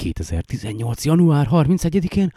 2018. január 31-én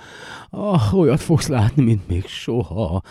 ah, olyat fogsz látni, mint még soha.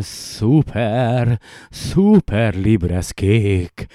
Szuper, szuper libres kék,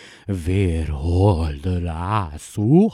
vérhold lászú.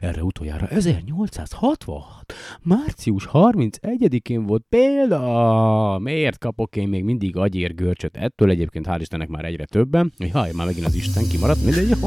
Erre utoljára 1866. Március 31-én volt példa. Miért kapok én még mindig agyérgörcsöt ettől? Egyébként hál' Istennek már egyre többen. Jaj, már megint az Isten kimaradt, mindegy.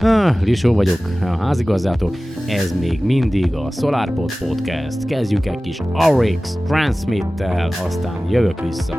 Ah, Lisó vagyok, a házigazdától. Ez még mindig a SolarPod Podcast. Kezdjük egy kis RX Transmit-tel, aztán jövök vissza.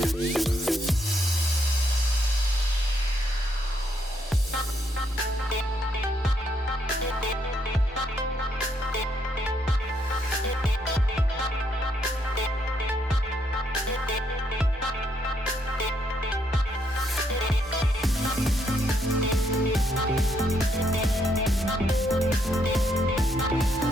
Música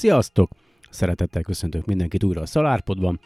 Sziasztok! Szeretettel köszöntök mindenkit újra a Szalárpodban.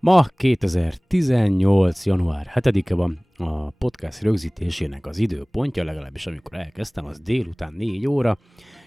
Ma 2018. január 7-e van, a podcast rögzítésének az időpontja, legalábbis amikor elkezdtem, az délután 4 óra,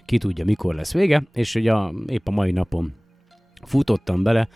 ki tudja mikor lesz vége, és ugye a, épp a mai napon futottam bele,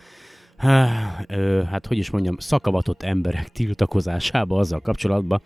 hát hogy is mondjam, szakavatott emberek tiltakozásába azzal kapcsolatban,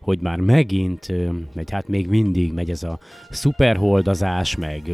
hogy már megint, vagy hát még mindig megy ez a szuperholdazás, meg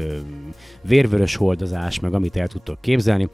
vérvörös holdazás, meg amit el tudtok képzelni.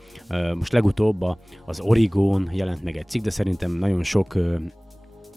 Most legutóbb az Origon jelent meg egy cikk, de szerintem nagyon sok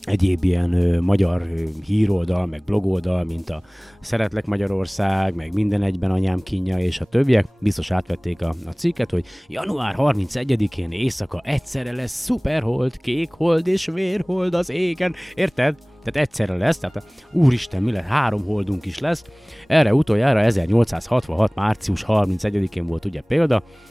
egyéb ilyen ö, magyar ö, híroldal, meg blogoldal, mint a Szeretlek Magyarország, meg minden egyben anyám kínja és a többiek, biztos átvették a, a cikket, hogy január 31-én éjszaka egyszerre lesz szuperhold, kékhold és vérhold az égen, érted? Tehát egyszerre lesz, tehát úristen, mi lesz, három holdunk is lesz. Erre utoljára 1866. március 31-én volt ugye példa,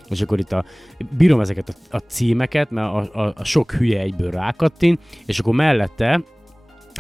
és akkor itt a, bírom ezeket a, a címeket, mert a, a, a sok hülye egyből rákattin, és akkor mellette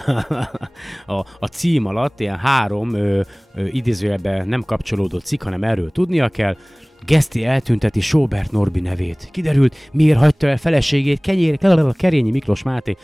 a, a cím alatt ilyen három ö, ö, idézőjelben nem kapcsolódó cikk, hanem erről tudnia kell. Geszti eltünteti Sobert Norbi nevét. Kiderült, miért hagyta el feleségét Kenyér, Kerényi Miklós Máté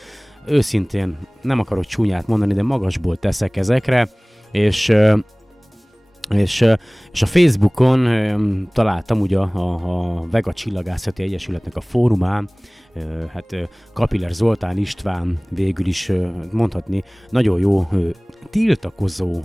őszintén nem akarok csúnyát mondani, de magasból teszek ezekre, és és, és a Facebookon találtam ugye a, a Vega Csillagászati Egyesületnek a fórumán, hát Kapiller Zoltán István végül is mondhatni nagyon jó tiltakozó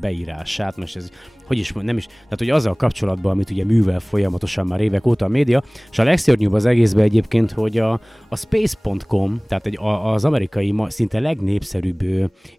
beírását, most ez hogy is nem is, tehát hogy azzal kapcsolatban, amit ugye művel folyamatosan már évek óta a média, és a legszörnyűbb az egészben egyébként, hogy a, a space.com, tehát egy, a, az amerikai ma, szinte legnépszerűbb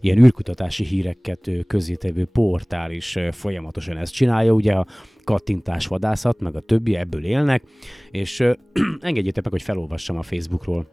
ilyen űrkutatási híreket közzétevő portál is folyamatosan ezt csinálja, ugye a kattintás vadászat, meg a többi ebből élnek, és engedjétek meg, hogy felolvassam a Facebookról.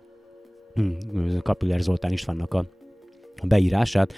Hm, Kapiller Zoltán Istvánnak a beírását,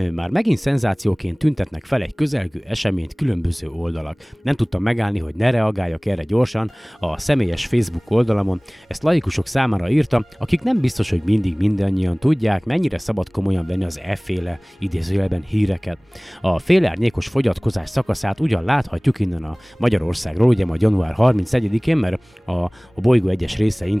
már megint szenzációként tüntetnek fel egy közelgő eseményt különböző oldalak. Nem tudtam megállni, hogy ne reagáljak erre gyorsan a személyes Facebook oldalamon. Ezt laikusok számára írtam, akik nem biztos, hogy mindig mindannyian tudják, mennyire szabad komolyan venni az efféle idézőjelben híreket. A félárnyékos fogyatkozás szakaszát ugyan láthatjuk innen a Magyarországról, ugye majd január 31-én, mert a, a bolygó egyes részein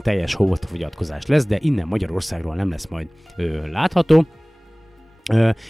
teljes fogyatkozás lesz, de innen Magyarországról nem lesz majd ö, látható.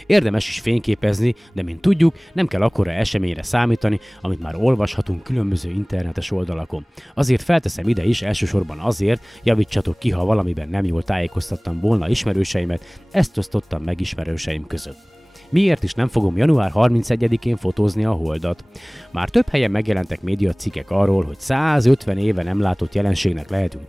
Érdemes is fényképezni, de mint tudjuk, nem kell akkora eseményre számítani, amit már olvashatunk különböző internetes oldalakon. Azért felteszem ide is, elsősorban azért, javítsatok ki, ha valamiben nem jól tájékoztattam volna ismerőseimet, ezt osztottam meg ismerőseim között. Miért is nem fogom január 31-én fotózni a holdat? Már több helyen megjelentek média cikkek arról, hogy 150 éve nem látott jelenségnek lehetünk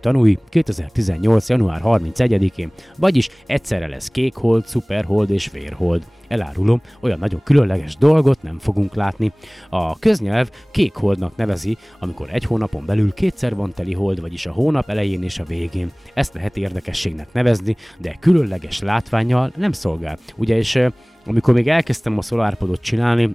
tanulni 2018. január 31-én, vagyis egyszerre lesz kék hold, szuperhold és vérhold. Elárulom, olyan nagyon különleges dolgot nem fogunk látni. A köznyelv kék holdnak nevezi, amikor egy hónapon belül kétszer van teli hold, vagyis a hónap elején és a végén. Ezt lehet érdekességnek nevezni, de különleges látványjal nem szolgál. Ugye, és amikor még elkezdtem a SolarPodot csinálni,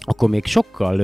akkor még sokkal,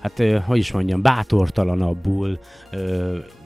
hát ö, hogy is mondjam, bátortalanabbul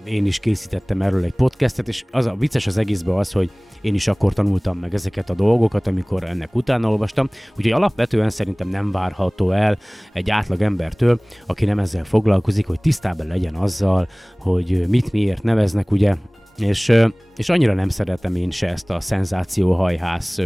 én is készítettem erről egy podcastet, és az a vicces az egészben az, hogy én is akkor tanultam meg ezeket a dolgokat, amikor ennek utána olvastam, úgyhogy alapvetően szerintem nem várható el egy átlag embertől, aki nem ezzel foglalkozik, hogy tisztában legyen azzal, hogy mit miért neveznek, ugye és, és annyira nem szeretem én se ezt a szenzációhajhász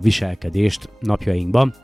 viselkedést napjainkban.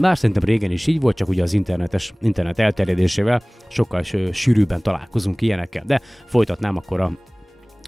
Bár szerintem régen is így volt, csak ugye az internetes, internet elterjedésével sokkal sűrűbben találkozunk ilyenekkel, de folytatnám akkor a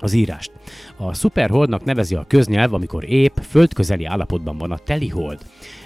az írást. A szuperholdnak nevezi a köznyelv, amikor épp földközeli állapotban van a telihold.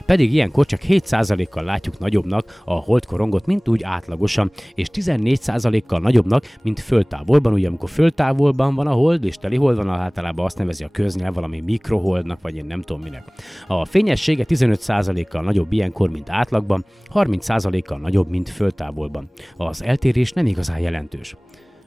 Pedig ilyenkor csak 7%-kal látjuk nagyobbnak a holdkorongot, mint úgy átlagosan, és 14%-kal nagyobbnak, mint földtávolban. Ugye amikor földtávolban van a hold, és telihold van, általában azt nevezi a köznyelv valami mikroholdnak, vagy én nem tudom minek. A fényessége 15%-kal nagyobb ilyenkor, mint átlagban, 30%-kal nagyobb, mint földtávolban. Az eltérés nem igazán jelentős.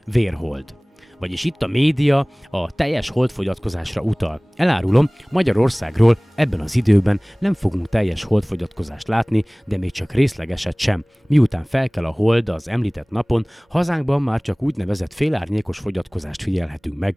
Vérhold. Vagyis itt a média a teljes holdfogyatkozásra utal. Elárulom, Magyarországról ebben az időben nem fogunk teljes holdfogyatkozást látni, de még csak részlegeset sem. Miután felkel a hold az említett napon, hazánkban már csak úgynevezett félárnyékos fogyatkozást figyelhetünk meg,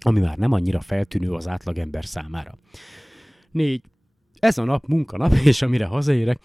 ami már nem annyira feltűnő az átlagember számára. 4. Ez a nap munkanap, és amire hazaérek,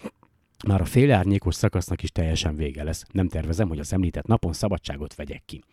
már a félárnyékos szakasznak is teljesen vége lesz. Nem tervezem, hogy az említett napon szabadságot vegyek ki.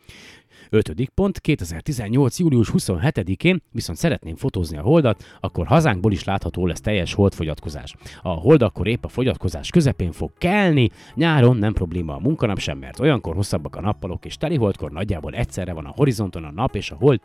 Ötödik pont, 2018. július 27-én viszont szeretném fotózni a holdat, akkor hazánkból is látható lesz teljes holdfogyatkozás. A hold akkor épp a fogyatkozás közepén fog kelni, nyáron nem probléma a munkanap sem, mert olyankor hosszabbak a nappalok, és teli holdkor nagyjából egyszerre van a horizonton a nap és a hold,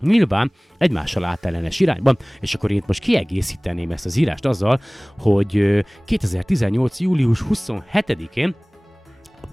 Nyilván egymással átellenes irányban, és akkor én most kiegészíteném ezt az írást azzal, hogy 2018. július 27-én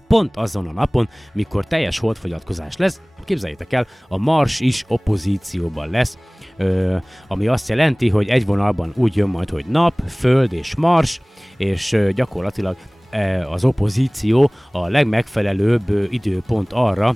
pont azon a napon, mikor teljes holdfogyatkozás lesz, képzeljétek el, a Mars is opozícióban lesz, ö, ami azt jelenti, hogy egy vonalban úgy jön majd, hogy nap, föld és Mars, és ö, gyakorlatilag ö, az opozíció a legmegfelelőbb időpont arra,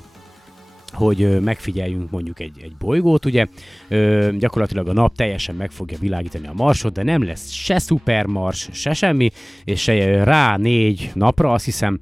hogy megfigyeljünk mondjuk egy, egy bolygót, ugye. Ö, gyakorlatilag a nap teljesen meg fogja világítani a marsot, de nem lesz se szupermars, se semmi, és se rá négy napra, azt hiszem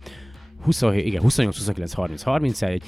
27, igen, 28, 29, 30, 31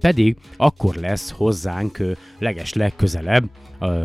pedig akkor lesz hozzánk leges legközelebb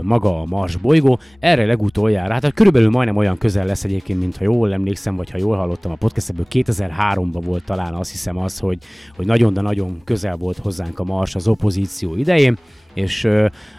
maga a Mars bolygó. Erre legutoljára, hát körülbelül majdnem olyan közel lesz egyébként, mint ha jól emlékszem, vagy ha jól hallottam a podcastből, 2003-ban volt talán azt hiszem az, hogy, hogy nagyon, de nagyon közel volt hozzánk a Mars az opozíció idején, és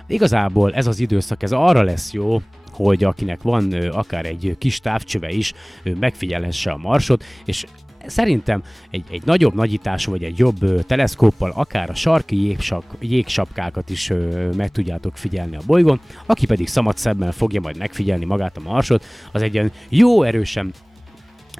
igazából ez az időszak, ez arra lesz jó, hogy akinek van akár egy kis távcsöve is, megfigyelhesse a marsot, és szerintem egy, egy nagyobb nagyítású vagy egy jobb ö, teleszkóppal akár a sarki jégsap, jégsapkákat is ö, meg tudjátok figyelni a bolygón, aki pedig szamat szemmel fogja majd megfigyelni magát a marsot, az egy ilyen jó erősen,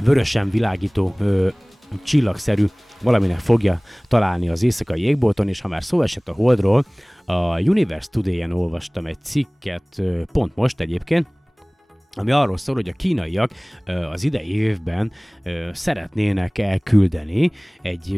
vörösen világító ö, csillagszerű valaminek fogja találni az éjszakai jégbolton, és ha már szó esett a Holdról, a Universe Today-en olvastam egy cikket, pont most egyébként, ami arról szól, hogy a kínaiak az idei évben szeretnének elküldeni egy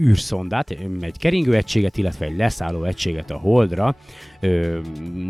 űrszondát, egy keringő egységet, illetve egy leszálló egységet a Holdra,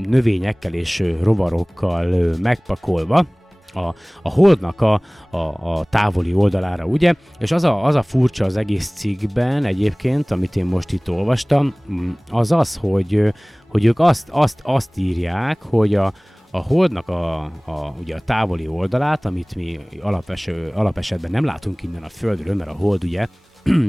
növényekkel és rovarokkal megpakolva, a, a holdnak a, a, a távoli oldalára, ugye? És az a, az a furcsa az egész cikkben egyébként, amit én most itt olvastam, mm, az az, hogy, hogy ők azt, azt, azt írják, hogy a, a holdnak a, a, ugye a távoli oldalát, amit mi alapes, alapesetben nem látunk innen a Földről, mert a hold ugye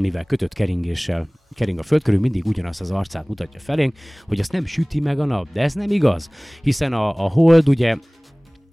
mivel kötött keringéssel kering a föld körül, mindig ugyanazt az arcát mutatja felénk, hogy azt nem süti meg a nap, de ez nem igaz, hiszen a, a hold ugye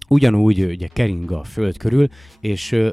ugyanúgy ugye kering a föld körül, és ö,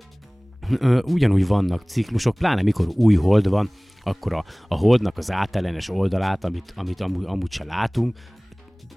ö, ugyanúgy vannak ciklusok, pláne mikor új hold van, akkor a, a holdnak az átellenes oldalát, amit, amit amúgy, amúgy se látunk,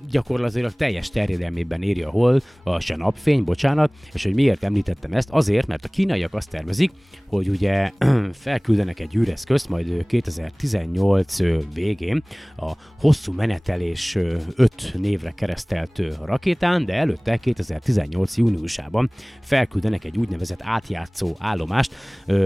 gyakorlatilag teljes terjedelmében éri a hol, a se napfény, bocsánat, és hogy miért említettem ezt? Azért, mert a kínaiak azt tervezik, hogy ugye felküldenek egy űreszközt, majd 2018 végén a hosszú menetelés 5 névre keresztelt rakétán, de előtte 2018 júniusában felküldenek egy úgynevezett átjátszó állomást,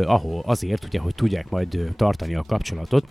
ahol azért, ugye, hogy tudják majd tartani a kapcsolatot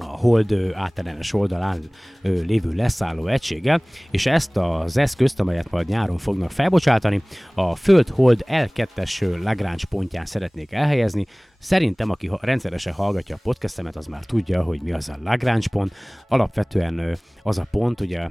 a hold átellenes oldalán lévő leszálló egységgel, és ezt az eszközt, amelyet majd nyáron fognak felbocsátani, a Föld-Hold L2-es Lagrange pontján szeretnék elhelyezni. Szerintem, aki rendszeresen hallgatja a podcastemet, az már tudja, hogy mi az a Lagrange pont. Alapvetően az a pont, ugye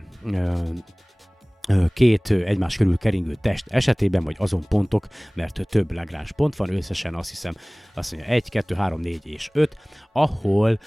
két egymás körül keringő test esetében, vagy azon pontok, mert több Lagrange pont van, összesen azt hiszem, azt mondja 1, 2, 3, 4 és 5, ahol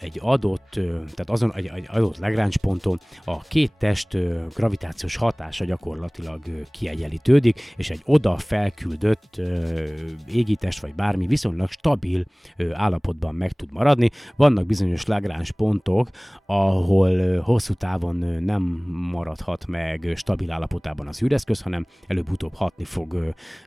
egy adott, tehát azon egy, egy adott Lagrange ponton a két test gravitációs hatása gyakorlatilag ö, kiegyenlítődik, és egy oda felküldött ö, égitest, vagy bármi viszonylag stabil állapotban meg tud maradni. Vannak bizonyos Lagrange pontok, ahol hosszú távon nem maradhat meg stabil állapotában az űreszköz, hanem előbb-utóbb hatni fog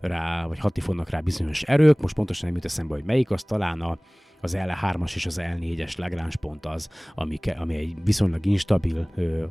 rá, vagy hatni fognak rá bizonyos erők. Most pontosan nem jut eszembe, hogy melyik az, talán a, az L3-as és az L4-es Lagrange pont az, ami, ami egy viszonylag instabil ö,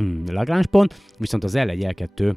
mm, Lagrange pont, viszont az L1, L2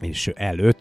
és L5,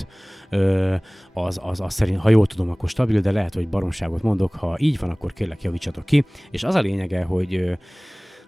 ö, az, az, az szerint, ha jól tudom, akkor stabil, de lehet, hogy baromságot mondok, ha így van, akkor kérlek javítsatok ki, és az a lényege, hogy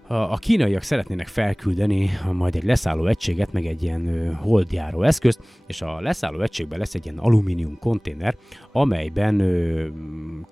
a kínaiak szeretnének felküldeni majd egy leszálló egységet, meg egy ilyen holdjáró eszközt, és a leszálló egységben lesz egy ilyen alumínium konténer, amelyben ö,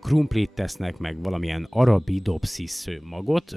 krumplit tesznek, meg valamilyen arabidopsis magot,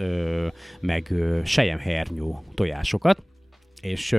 meg ö, sejemhernyó tojásokat, és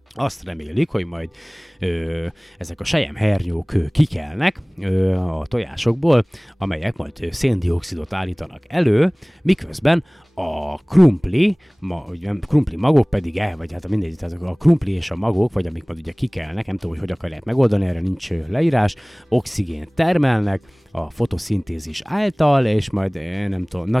azt remélik, hogy majd ö, ezek a sejemhernyók kikelnek ö, a tojásokból, amelyek majd széndiokszidot állítanak elő, miközben a krumpli, ma, ugye, krumpli magok pedig el, vagy hát mindegy, tehát a krumpli és a magok, vagy amik majd ugye kikelnek, nem tudom, hogy hogy akarják megoldani, erre nincs leírás, oxigént termelnek a fotoszintézis által, és majd nem tudom, na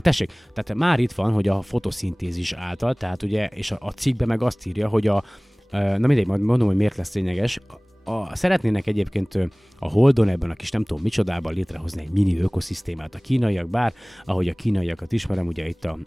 tessék, tehát már itt van, hogy a fotoszintézis által, tehát ugye, és a, a cikkben meg azt írja, hogy a, na mindegy, majd mondom, hogy miért lesz lényeges, a, szeretnének egyébként a Holdon ebben a kis nem tudom micsodában létrehozni egy mini ökoszisztémát a kínaiak, bár ahogy a kínaiakat ismerem, ugye itt a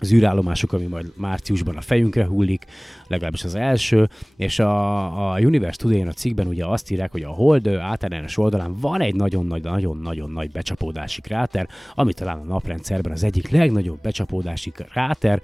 az űrállomások, ami majd márciusban a fejünkre hullik, legalábbis az első, és a, a Universe today a cikkben ugye azt írják, hogy a Hold általános oldalán van egy nagyon-nagyon-nagyon nagy becsapódási kráter, ami talán a naprendszerben az egyik legnagyobb becsapódási kráter,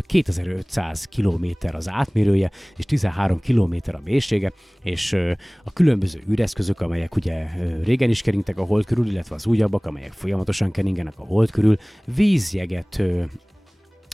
2500 km az átmérője, és 13 km a mélysége, és a különböző űreszközök, amelyek ugye régen is keringtek a Hold körül, illetve az újabbak, amelyek folyamatosan keringenek a Hold körül, vízjeget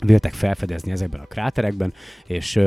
véltek felfedezni ezekben a kráterekben, és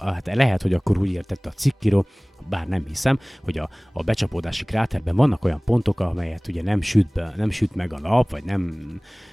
hát lehet, hogy akkor úgy értette a cikkíró, bár nem hiszem, hogy a, a becsapódási kráterben vannak olyan pontok, amelyet ugye nem süt, be, nem süt meg a nap, vagy nem,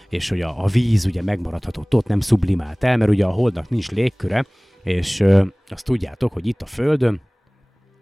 és hogy a, a víz ugye megmaradhatott ott, nem sublimált el, mert ugye a holdnak nincs légköre, és ö, azt tudjátok, hogy itt a Földön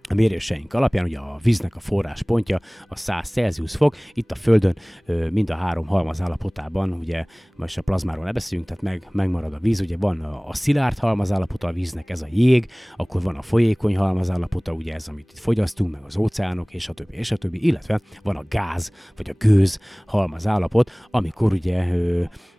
a méréseink alapján ugye a víznek a forráspontja a 100 Celsius fok, itt a Földön mind a három halmaz állapotában, ugye most a plazmáról ne beszéljünk, tehát meg, megmarad a víz, ugye van a, szilárd halmaz állapota a víznek, ez a jég, akkor van a folyékony halmaz állapota, ugye ez, amit itt fogyasztunk, meg az óceánok, és a többi, és a többi, illetve van a gáz, vagy a gőz halmaz állapot, amikor ugye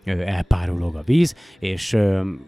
elpárolog a víz, és,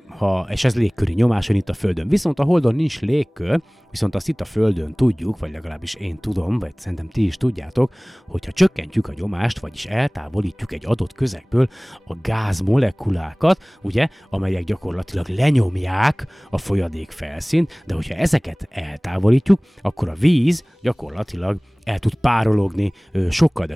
ha, és ez légköri nyomáson itt a Földön. Viszont a Holdon nincs légkör, Viszont azt itt a Földön tudjuk, vagy legalábbis én tudom, vagy szerintem ti is tudjátok, hogyha csökkentjük a nyomást, vagyis eltávolítjuk egy adott közegből a gázmolekulákat, ugye, amelyek gyakorlatilag lenyomják a folyadék felszínt, de hogyha ezeket eltávolítjuk, akkor a víz gyakorlatilag el tud párologni sokkal, de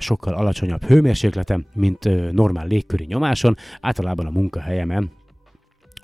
sokkal alacsonyabb hőmérsékleten, mint normál légköri nyomáson. Általában a munkahelyemen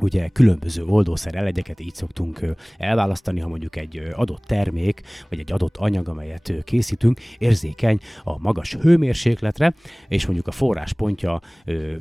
ugye különböző oldószer elegyeket így szoktunk elválasztani, ha mondjuk egy adott termék, vagy egy adott anyag, amelyet készítünk, érzékeny a magas hőmérsékletre, és mondjuk a forráspontja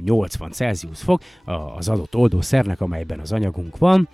80 Celsius fok az adott oldószernek, amelyben az anyagunk van,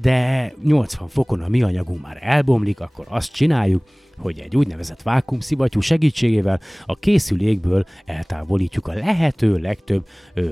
de 80 fokon a mi anyagunk már elbomlik, akkor azt csináljuk, hogy egy úgynevezett vákumszivattyú segítségével a készülékből eltávolítjuk a lehető legtöbb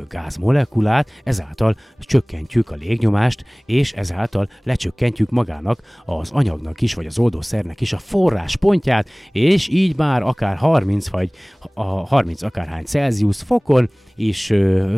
gázmolekulát, ezáltal csökkentjük a légnyomást, és ezáltal lecsökkentjük magának az anyagnak is, vagy az oldószernek is a forráspontját, és így már akár 30 vagy a 30 akárhány Celsius fokon is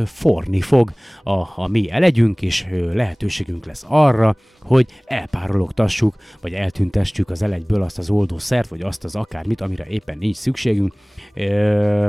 forni fog. A, a mi elegyünk, és lehetőségünk lesz arra, hogy elpárologtassuk, vagy eltüntessük az elegyből azt az oldószert, vagy azt az akármit, amire éppen nincs szükségünk. Ö,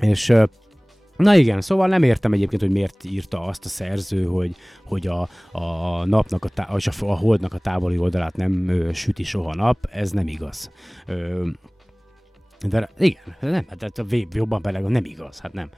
és Na igen, szóval nem értem egyébként, hogy miért írta azt a szerző, hogy, hogy a, a napnak, a, tá- a, a holdnak a távoli oldalát nem ö, süti soha nap, ez nem igaz. Ö, de igen, nem, hát a vég jobban beleg, nem igaz, hát nem.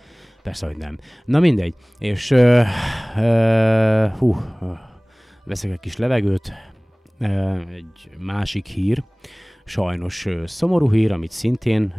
Persze, hogy nem. Na mindegy. És uh, uh, hú, veszek egy kis levegőt. Uh, egy másik hír, sajnos szomorú hír, amit szintén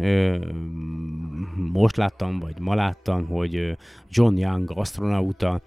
most láttam, vagy ma láttam, hogy John Young astronauta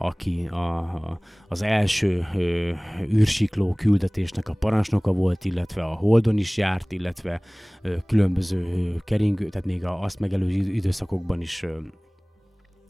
aki a, az első ö, űrsikló küldetésnek a parancsnoka volt, illetve a Holdon is járt, illetve ö, különböző ö, keringő, tehát még a, azt megelőző időszakokban is ö,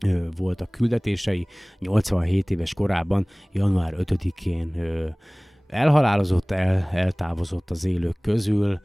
ö, voltak küldetései. 87 éves korában, január 5-én ö, elhalálozott, el, eltávozott az élők közül,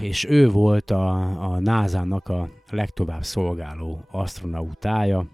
és ő volt a, a NASA-nak a legtovább szolgáló astronautája,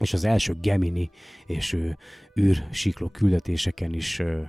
és az első Gemini és ő, űrsikló küldetéseken is ö,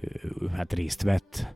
ö, hát részt vett.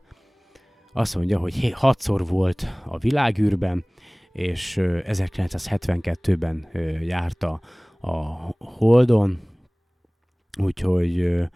Azt mondja, hogy hatszor volt a világűrben, és 1972-ben járta a Holdon, úgyhogy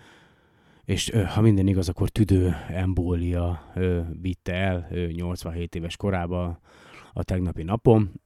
és ha minden igaz, akkor tüdő embólia vitte el 87 éves korába a tegnapi napon,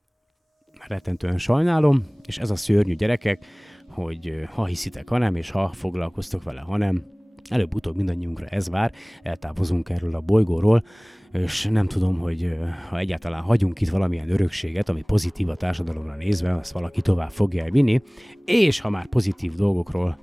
rettentően sajnálom, és ez a szörnyű gyerekek, hogy ha hiszitek, ha nem, és ha foglalkoztok vele, ha nem, előbb-utóbb mindannyiunkra ez vár, eltávozunk erről a bolygóról, és nem tudom, hogy ha egyáltalán hagyunk itt valamilyen örökséget, ami pozitív a társadalomra nézve, azt valaki tovább fogja elvinni, és ha már pozitív dolgokról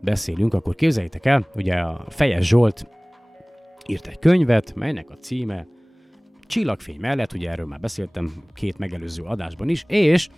beszélünk, akkor képzeljétek el, ugye a Fejes Zsolt írt egy könyvet, melynek a címe csillagfény mellett, ugye erről már beszéltem két megelőző adásban is, és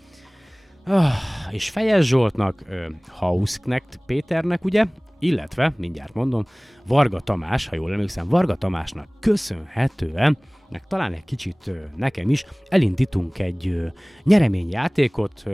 ah, és Fejes Zsoltnak, Hausknecht Péternek, ugye, illetve, mindjárt mondom, Varga Tamás, ha jól emlékszem, Varga Tamásnak köszönhetően, meg talán egy kicsit nekem is, elindítunk egy nyereményjátékot,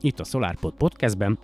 itt a SolarPod podcastben,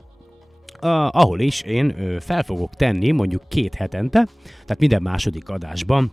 ahol is én fel fogok tenni mondjuk két hetente, tehát minden második adásban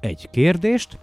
egy kérdést,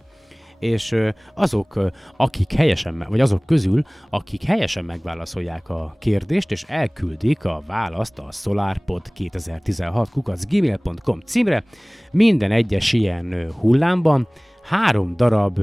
és azok, akik helyesen, vagy azok közül, akik helyesen megválaszolják a kérdést, és elküldik a választ a solarpod 2016 kukacgmail.com címre, minden egyes ilyen hullámban három darab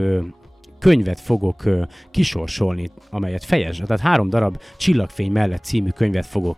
könyvet fogok kisorsolni, amelyet Fejes, tehát három darab Csillagfény mellett című könyvet fogok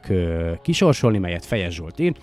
kisorsolni, melyet Fejes Zsolt ír,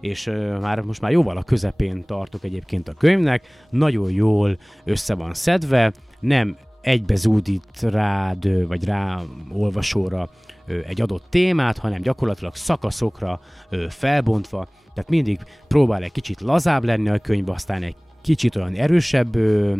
és már most már jóval a közepén tartok egyébként a könyvnek, nagyon jól össze van szedve, nem egybe zúdít rád, vagy rá olvasóra egy adott témát, hanem gyakorlatilag szakaszokra felbontva, tehát mindig próbál egy kicsit lazább lenni a könyv, aztán egy kicsit olyan erősebb, ö,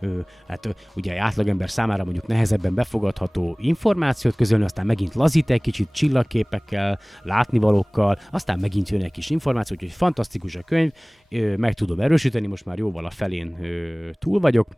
ö, hát ugye átlagember számára mondjuk nehezebben befogadható információt közölni, aztán megint lazít egy kicsit csillagképekkel, látnivalókkal, aztán megint jön egy kis információ, úgyhogy fantasztikus a könyv, ö, meg tudom erősíteni, most már jóval a felén ö, túl vagyok,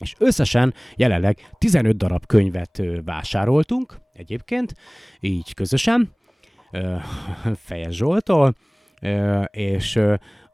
és összesen jelenleg 15 darab könyvet vásároltunk egyébként, így közösen, Fejes Zsoltól, és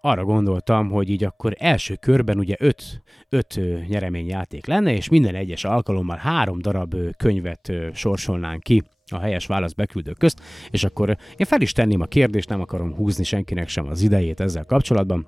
arra gondoltam, hogy így akkor első körben ugye öt, öt nyereményjáték lenne, és minden egyes alkalommal három darab könyvet sorsolnánk ki a helyes válasz beküldők közt, és akkor én fel is tenném a kérdést, nem akarom húzni senkinek sem az idejét ezzel kapcsolatban.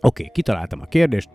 Oké, okay, kitaláltam a kérdést,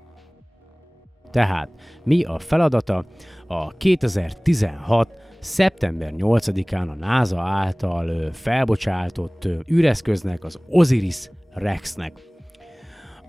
tehát mi a feladata? A 2016 szeptember 8-án a NASA által felbocsátott űreszköznek, az Osiris Rexnek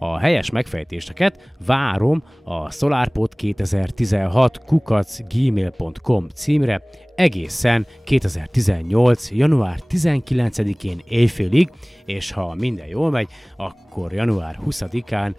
a helyes megfejtéseket várom a SolarPod 2016 kukacgmail.com címre egészen 2018. január 19-én éjfélig, és ha minden jól megy, akkor január 20-án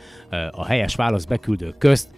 a helyes válasz beküldők közt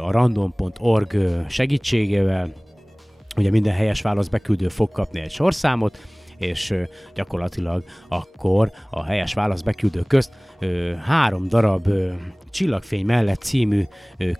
a random.org segítségével ugye minden helyes válasz beküldő fog kapni egy sorszámot, és gyakorlatilag akkor a helyes válasz beküldő közt három darab Csillagfény mellett című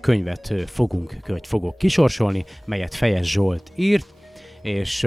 könyvet fogunk, vagy fogok kisorsolni, melyet Fejes Zsolt írt, és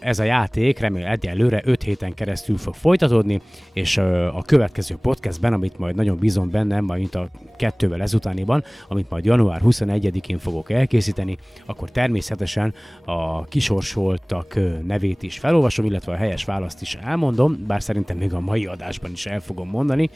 ez a játék remélem egyelőre 5 héten keresztül fog folytatódni, és a következő podcastben, amit majd nagyon bízom benne, majd a kettővel ezutániban, amit majd január 21-én fogok elkészíteni, akkor természetesen a kisorsoltak nevét is felolvasom, illetve a helyes választ is elmondom, bár szerintem még a mai adásban is el fogom mondani,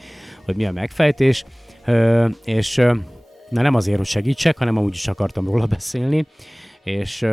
hogy mi a megfejtés, és na nem azért, hogy segítsek, hanem amúgy is akartam róla beszélni, és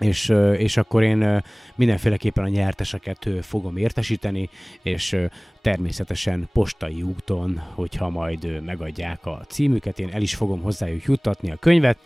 és, és akkor én mindenféleképpen a nyerteseket fogom értesíteni, és természetesen postai úton, hogyha majd megadják a címüket, én el is fogom hozzájuk juttatni a könyvet,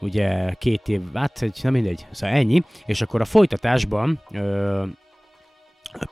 ugye két év, hát nem mindegy, szóval ennyi, és akkor a folytatásban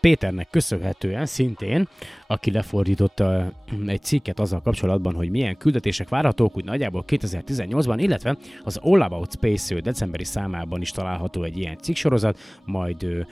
Péternek köszönhetően szintén, aki lefordította egy cikket azzal kapcsolatban, hogy milyen küldetések várhatók, úgy nagyjából 2018-ban, illetve az All About Space decemberi számában is található egy ilyen cikksorozat, majd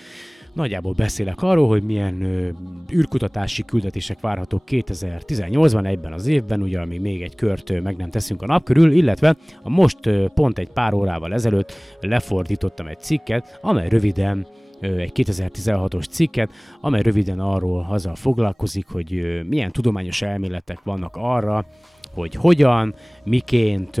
Nagyjából beszélek arról, hogy milyen ö, űrkutatási küldetések várhatók 2018-ban, egyben az évben, ugye, ami még egy kört ö, meg nem teszünk a nap körül, illetve a most ö, pont egy pár órával ezelőtt lefordítottam egy cikket, amely röviden egy 2016-os cikket, amely röviden arról haza foglalkozik, hogy milyen tudományos elméletek vannak arra, hogy hogyan, miként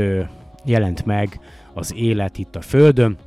jelent meg az élet itt a Földön,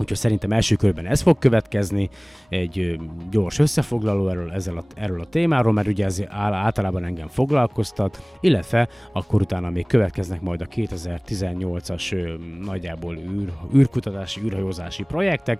Úgyhogy szerintem első körben ez fog következni, egy gyors összefoglaló erről, ezzel a, erről a témáról, mert ugye ez általában engem foglalkoztat, illetve akkor utána még következnek majd a 2018-as nagyjából űr, űrkutatási, űrhajózási projektek,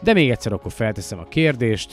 de még egyszer akkor felteszem a kérdést.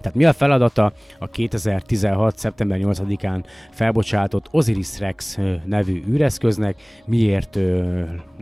Tehát mi a feladata a 2016. szeptember 8-án felbocsátott Osiris Rex nevű űreszköznek, miért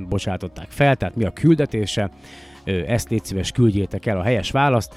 bocsátották fel, tehát mi a küldetése, ezt légy szíves küldjétek el a helyes választ.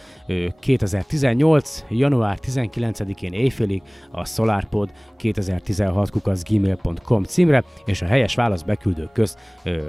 2018. január 19-én éjfélig a SolarPod 2016 kukaszgmail.com címre, és a helyes válasz beküldők közt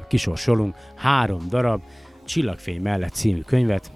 kisorsolunk három darab Csillagfény mellett című könyvet,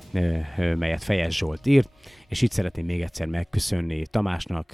melyet Fejes Zsolt írt, és itt szeretném még egyszer megköszönni Tamásnak,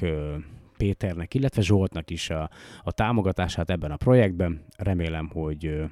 Péternek, illetve Zsoltnak is a, a támogatását ebben a projektben. Remélem, hogy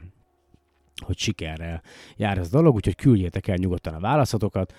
hogy sikerrel jár ez a dolog, úgyhogy küldjétek el nyugodtan a válaszatokat.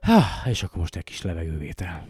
Há, és akkor most egy kis levegővétel.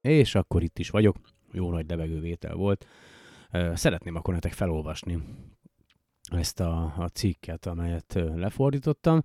És akkor itt is vagyok. Jó nagy levegővétel volt. Szeretném akkor nektek felolvasni ezt a, a cikket, amelyet lefordítottam,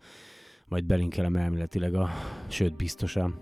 majd belinkelem elméletileg a, sőt biztosan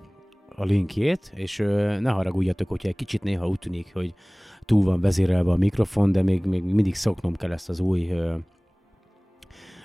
a linkjét, és ne haragudjatok, hogyha egy kicsit néha úgy tűnik, hogy túl van vezérelve a mikrofon, de még, még mindig szoknom kell ezt az új,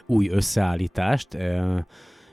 új összeállítást,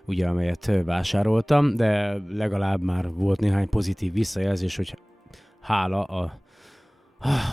ugye, amelyet vásároltam, de legalább már volt néhány pozitív visszajelzés, hogy hála a,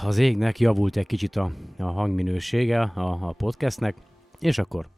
az égnek javult egy kicsit a, a hangminősége a, a podcastnek, és akkor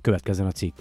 következzen a cikk.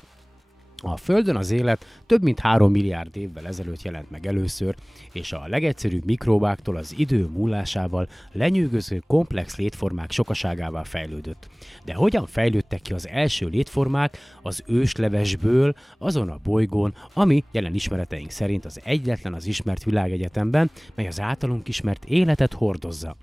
A Földön az élet több mint 3 milliárd évvel ezelőtt jelent meg először, és a legegyszerűbb mikróbáktól az idő múlásával lenyűgöző komplex létformák sokaságává fejlődött. De hogyan fejlődtek ki az első létformák az őslevesből azon a bolygón, ami jelen ismereteink szerint az egyetlen az ismert világegyetemben, mely az általunk ismert életet hordozza?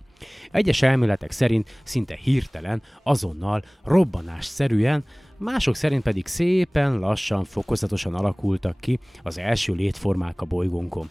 Egyes elméletek szerint szinte hirtelen, azonnal, robbanásszerűen mások szerint pedig szépen, lassan, fokozatosan alakultak ki az első létformák a bolygónkon.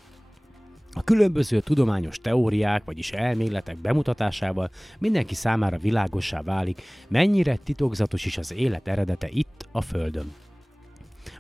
A különböző tudományos teóriák, vagyis elméletek bemutatásával mindenki számára világossá válik, mennyire titokzatos is az élet eredete itt a Földön.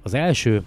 Az első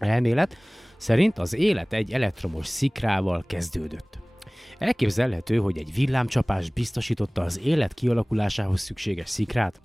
elmélet szerint az élet egy elektromos szikrával kezdődött. Elképzelhető, hogy egy villámcsapás biztosította az élet kialakulásához szükséges szikrát.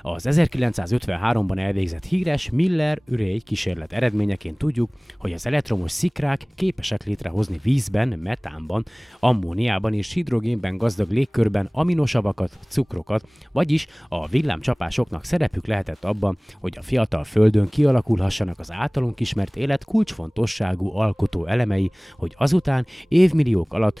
Az 1953-ban elvégzett híres Miller-Urey kísérlet eredményeként tudjuk, hogy az elektromos szikrák képesek létrehozni vízben, metánban, ammóniában és hidrogénben gazdag légkörben aminosavakat, cukrokat, vagyis a villámcsapásoknak szerepük lehetett abban, hogy a fiatal földön kialakulhassanak az általunk ismert élet kulcsfontosságú alkotó elemei, hogy azután évmilliók alatt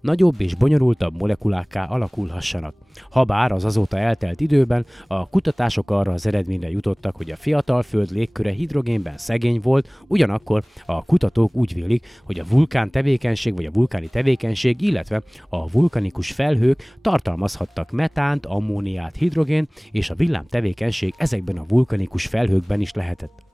nagyobb és bonyolultabb molekulákká alakulhassanak. Habár az azóta eltelt időben a kutatások arra az eredményre jutottak, hogy a fiatal föld légköre hidrogénben szegény volt, ugyanakkor a kutatók úgy vélik, hogy a vulkán tevékenység vagy a vulkáni tevékenység, illetve a vulkanikus felhők tartalmazhattak metánt, ammóniát, hidrogén, és a villám tevékenység ezekben a vulkanikus felhőkben is lehetett.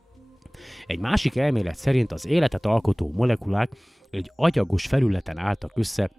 Egy másik elmélet szerint az életet alkotó molekulák egy agyagos felületen álltak össze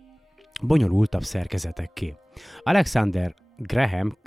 bonyolultabb szerkezetekké. Alexander Graham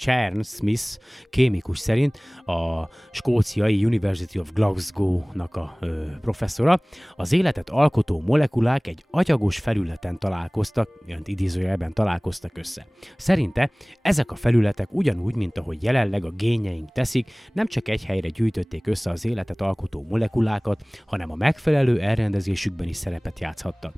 Chern Smith kémikus szerint a skóciai University of Glasgow-nak a ö, professzora, az életet alkotó molekulák egy agyagos felületen találkoztak, ilyen idézőjelben találkoztak össze. Szerinte ezek a felületek ugyanúgy, mint ahogy jelenleg a génjeink teszik, nem csak egy helyre gyűjtötték össze az életet alkotó molekulákat, hanem a megfelelő elrendezésükben is szerepet játszhattak.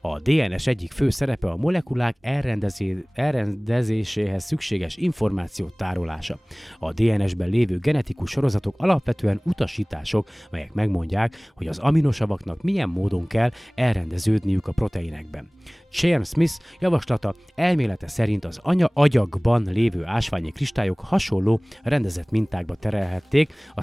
A DNS egyik fő szerepe a molekulák elrendezéséhez szükséges információ információ tárolása. A DNS-ben lévő genetikus sorozatok alapvetően utasítások, melyek megmondják, hogy az aminosavaknak milyen módon kell elrendeződniük a proteinekben. Sharon Smith javaslata elmélete szerint az anya agyagban lévő ásványi kristályok hasonló rendezett mintákba terelhették a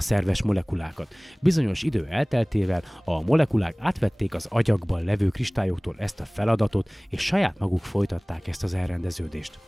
szerves molekulákat. Bizonyos idő elteltével a molekulák átvették az agyagban levő kristályoktól ezt a feladatot, és saját maguk folytatták ezt az elrendeződést.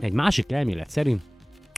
Egy másik elmélet szerint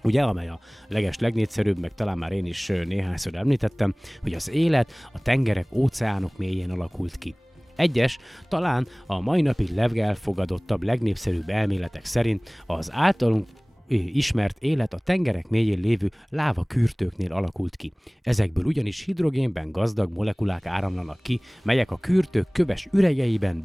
ugye, amely a leges legnépszerűbb, meg talán már én is néhányszor említettem, hogy az élet a tengerek, óceánok mélyén alakult ki. Egyes, talán a mai napig legelfogadottabb, legnépszerűbb elméletek szerint az általunk ismert élet a tengerek mélyén lévő láva kürtőknél alakult ki. Ezekből ugyanis hidrogénben gazdag molekulák áramlanak ki, melyek a kürtők köves üregeiben,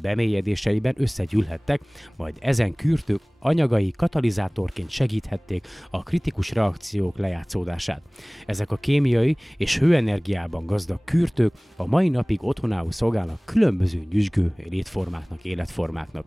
bemélyedéseiben összegyűlhettek, majd ezen kürtők anyagai katalizátorként segíthették a kritikus reakciók lejátszódását. Ezek a kémiai és hőenergiában gazdag kürtők a mai napig otthonául szolgálnak különböző nyüzsgő létformáknak, életformáknak.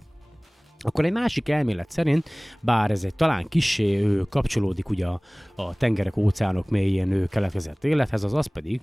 Akkor egy másik elmélet szerint, bár ez egy talán kissé kapcsolódik ugye a, a tengerek, óceánok mélyén keletkezett élethez, az az pedig,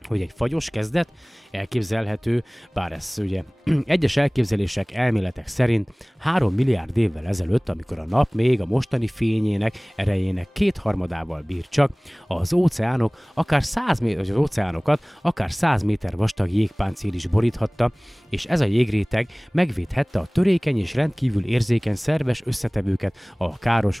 hogy egy fagyos kezdet elképzelhető, bár ez ugye egyes elképzelések, elméletek szerint 3 milliárd évvel ezelőtt, amikor a nap még a mostani fényének, erejének kétharmadával bír csak, az óceánok akár 100 méter, az óceánokat akár 100 méter vastag jégpáncél is boríthatta, és ez a jégréteg megvédhette a törékeny és rendkívül érzékeny szerves összetevőket a káros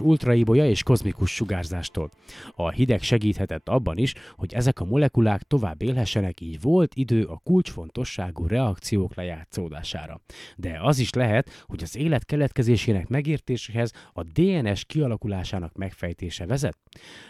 ultraibolya és kozmikus sugárzástól. A hideg segíthetett abban is, hogy ezek a molekulák tovább élhessenek, így volt idő a kulcsfontosságú reakciók lejátszódására. De az is lehet, hogy az élet keletkezésének megértéséhez a DNS kialakulásának megfejtése vezet.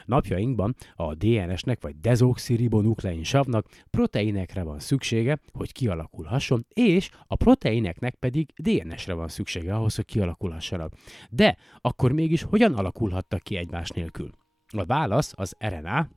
Napjainkban a DNS-nek vagy dezoxiribonuklein savnak proteinekre van szüksége, hogy kialakulhasson, és a proteineknek pedig DNS-re van szüksége ahhoz, hogy kialakulhassanak. De akkor mégis hogyan alakulhattak ki egymás nélkül? A válasz az RNA,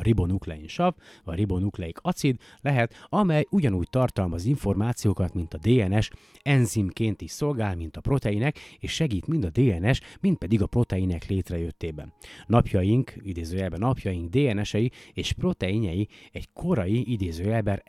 ribonuklein sav, vagy ribonukleik acid lehet, amely ugyanúgy tartalmaz információkat, mint a DNS, enzimként is szolgál, mint a proteinek, és segít mind a DNS, mind pedig a proteinek létrejöttében. Napjaink, idézőjelben napjaink DNS-ei és proteinjei egy korai, idézőjelben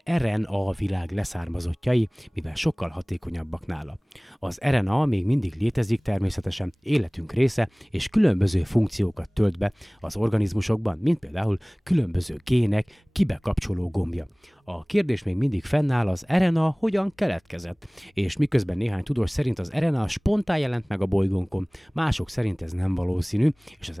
RNA világ leszármazottjai, mivel sokkal hatékonyabbak nála. Az RNA még mindig létezik természetesen, életünk része, és különböző funkciókat tölt be az organizmusokban, mint például különböző gének kibekapcsoló gombja. A kérdés még mindig fennáll, az RNA hogyan keletkezett, és miközben néhány tudós szerint az RNA spontán jelent meg a bolygónkon, mások szerint ez nem valószínű, és az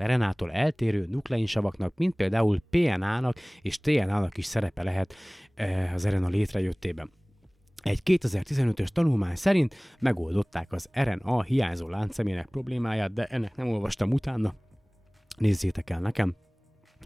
RNA-tól eltérő nukleinsavaknak, mint például PNA-nak és TNA-nak is szerepe lehet eh, az RNA létrejöttében. Egy 2015-ös tanulmány szerint megoldották az RNA hiányzó láncszemének problémáját, de ennek nem olvastam utána. Nézzétek el nekem,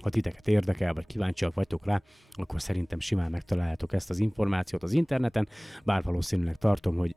ha titeket érdekel, vagy kíváncsiak vagytok rá, akkor szerintem simán megtaláljátok ezt az információt az interneten, bár valószínűleg tartom, hogy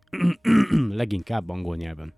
leginkább angol nyelven.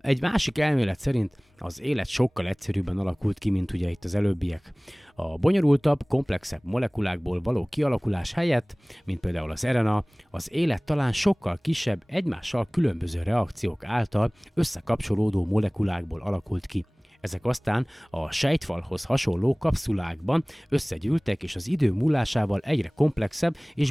Egy másik elmélet szerint az élet sokkal egyszerűbben alakult ki, mint ugye itt az előbbiek. A bonyolultabb, komplexebb molekulákból való kialakulás helyett, mint például az RNA, az élet talán sokkal kisebb, egymással különböző reakciók által összekapcsolódó molekulákból alakult ki. Ezek aztán a sejtfalhoz hasonló kapszulákban összegyűltek, és az idő múlásával egyre komplexebb és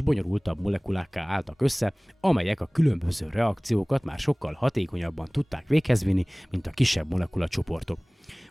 bonyolultabb molekulákká álltak össze, amelyek a különböző reakciókat már sokkal hatékonyabban tudták véghez vinni, mint a kisebb molekulacsoportok.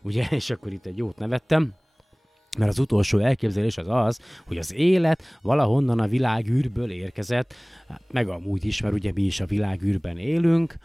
Ugye, és akkor itt egy jót nevettem, mert az utolsó elképzelés az az, hogy az élet valahonnan a világűrből érkezett, meg amúgy is, mert ugye mi is a világűrben élünk,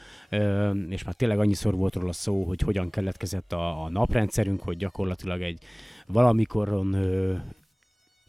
és már tényleg annyiszor volt róla szó, hogy hogyan keletkezett a, a naprendszerünk, hogy gyakorlatilag egy valamikoron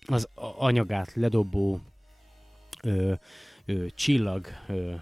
az anyagát ledobó ö, csillag ö,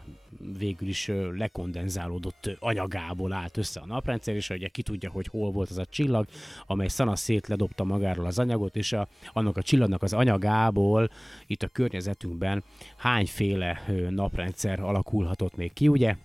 végül is lekondenzálódott anyagából állt össze a naprendszer, és ugye ki tudja, hogy hol volt az a csillag, amely szét ledobta magáról az anyagot, és a, annak a csillagnak az anyagából itt a környezetünkben hányféle naprendszer alakulhatott még ki, ugye?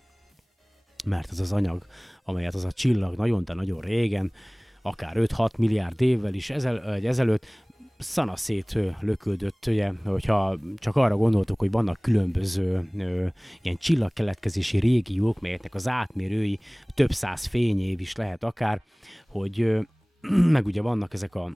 Mert az az anyag, amelyet az a csillag nagyon, de nagyon régen, akár 5-6 milliárd évvel is ezel, ezelőtt szanaszét löködött, ugye, hogyha csak arra gondoltok, hogy vannak különböző ö, ilyen csillagkeletkezési régiók, melyeknek az átmérői több száz fényév is lehet akár, hogy ö, meg ugye vannak ezek a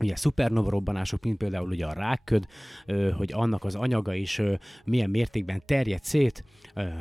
ugye szupernova robbanások, mint például ugye a rákköd, hogy annak az anyaga is milyen mértékben terjed szét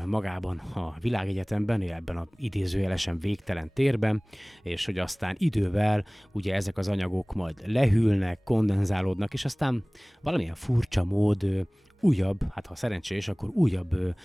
magában a világegyetemben, ebben a idézőjelesen végtelen térben, és hogy aztán idővel ugye ezek az anyagok majd lehűlnek, kondenzálódnak, és aztán valamilyen furcsa mód újabb, hát ha szerencsés, akkor újabb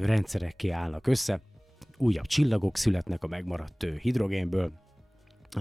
rendszerekké állnak össze, újabb csillagok születnek a megmaradt hidrogénből,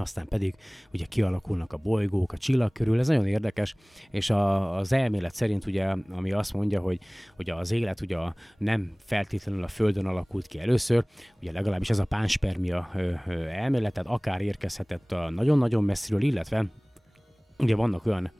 aztán pedig ugye kialakulnak a bolygók a csillag körül, ez nagyon érdekes, és a, az elmélet szerint ugye, ami azt mondja, hogy, hogy az élet ugye nem feltétlenül a Földön alakult ki először, ugye legalábbis ez a pánspermia elmélet, tehát akár érkezhetett a nagyon-nagyon messziről, illetve ugye vannak olyan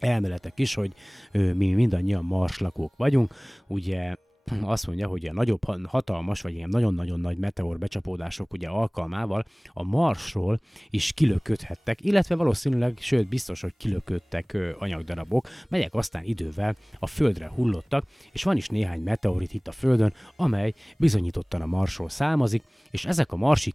elméletek is, hogy mi mindannyian marslakók vagyunk, ugye azt mondja, hogy a nagyobb, hatalmas, vagy ilyen nagyon-nagyon nagy meteor becsapódások ugye alkalmával a Marsról is kilöködhettek, illetve valószínűleg, sőt biztos, hogy kilöködtek anyagdarabok, melyek aztán idővel a Földre hullottak, és van is néhány meteorit itt a Földön, amely bizonyítottan a Marsról származik, és ezek a marsi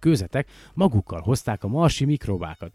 kőzetek magukkal hozták a marsi mikrobákat.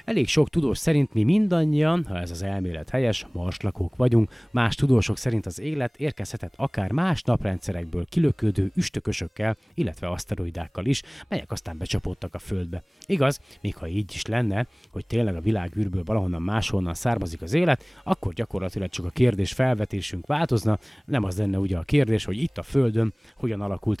Elég sok tudós szerint mi mindannyian, ha ez az elmélet helyes, marslakók vagyunk, más tudósok szerint az élet érkezhetett akár más naprendszerekből kilöködő üstökösökkel, illetve aszteroidákkal is, melyek aztán becsapódtak a Földbe. Igaz, még ha így is lenne, hogy tényleg a világűrből valahonnan máshonnan származik az élet, akkor gyakorlatilag csak a kérdés felvetésünk változna, nem az lenne ugye a kérdés, hogy itt a Földön hogyan alakult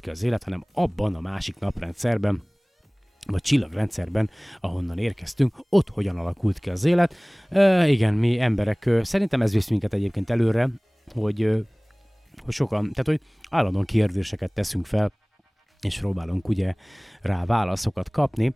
ki az élet, hanem abban a másik naprendszerben, vagy csillagrendszerben, ahonnan érkeztünk, ott hogyan alakult ki az élet. E, igen, mi emberek, szerintem ez visz minket egyébként előre, hogy, hogy sokan, tehát hogy állandóan kérdéseket teszünk fel, és próbálunk ugye rá válaszokat kapni.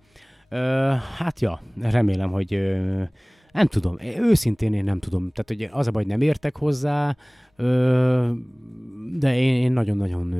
Ö, hát ja, remélem, hogy nem tudom, őszintén én nem tudom. Tehát hogy az a baj, nem értek hozzá, de én, én nagyon-nagyon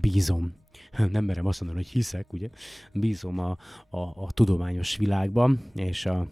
bízom nem merem azt mondani, hogy hiszek, ugye, bízom a, a, a tudományos világban, és a,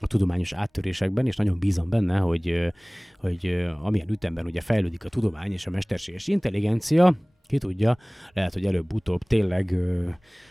a tudományos áttörésekben, és nagyon bízom benne, hogy, hogy amilyen ütemben ugye fejlődik a tudomány és a mesterséges intelligencia, ki tudja, lehet, hogy előbb-utóbb tényleg ö,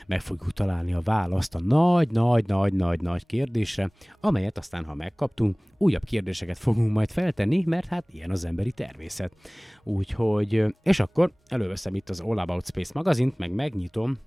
meg fogjuk találni a választ a nagy, nagy, nagy, nagy, nagy kérdésre, amelyet aztán, ha megkaptunk, újabb kérdéseket fogunk majd feltenni, mert hát ilyen az emberi természet. Úgyhogy, és akkor előveszem itt az All About Space magazint, meg megnyitom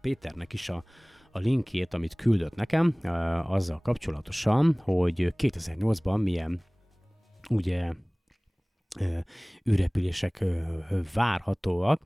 Péternek is a, a linkjét, amit küldött nekem, azzal kapcsolatosan, hogy 2008-ban milyen ugye űrrepülések várhatóak.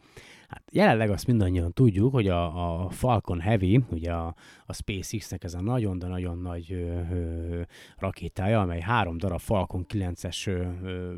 Hát jelenleg azt mindannyian tudjuk, hogy a, a Falcon Heavy, ugye a, a SpaceX-nek ez a nagyon, de nagyon nagy ö, ö, rakétája, amely három darab Falcon 9-es ö, ö,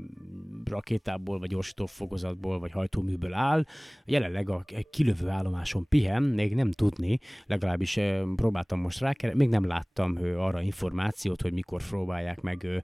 rakétából, vagy gyorsító fokozatból, vagy hajtóműből áll. Jelenleg a kilövő állomáson pihen, még nem tudni, legalábbis ö, próbáltam most rá, még nem láttam ö, arra információt, hogy mikor próbálják meg ö,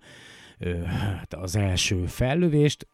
az első fellövést,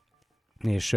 és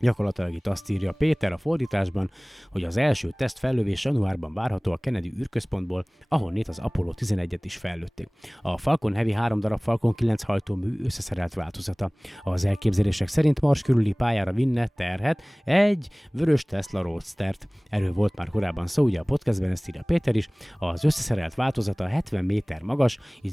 Gyakorlatilag itt azt írja Péter a fordításban, hogy az első teszt fellövés januárban várható a Kennedy űrközpontból, ahonnét az Apollo 11-et is fellőtték. A Falcon Heavy három darab Falcon 9 hajtómű összeszerelt változata. Az elképzelések szerint Mars körüli pályára vinne terhet egy vörös Tesla Roadstert. Erről volt már korábban szó, ugye a podcastben ezt írja Péter is. Az összeszerelt változata 70 méter magas, így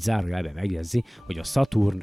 zárójelben megjegyzi, hogy a Saturn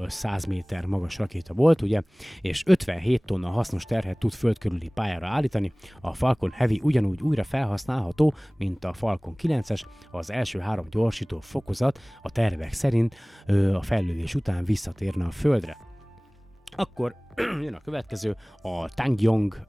5 100 méter magas rakéta volt, ugye, és 50 57 tonna hasznos terhet tud föld körüli pályára állítani, a Falcon Heavy ugyanúgy újra felhasználható, mint a Falcon 9-es, az első három gyorsító fokozat a tervek szerint a fellövés után visszatérne a földre. Akkor jön a következő, a Tangyong,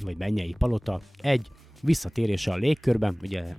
vagy Mennyei Palota, egy visszatérése a légkörben, ugye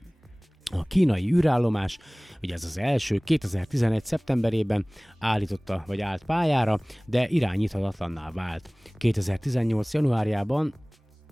a kínai űrállomás, ugye ez az első, 2011. szeptemberében állította, vagy állt pályára, de irányíthatatlanná vált. 2018. januárjában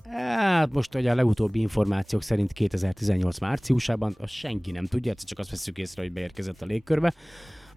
Hát most hogy a legutóbbi információk szerint 2018 márciusában, azt senki nem tudja, csak azt veszük észre, hogy beérkezett a légkörbe,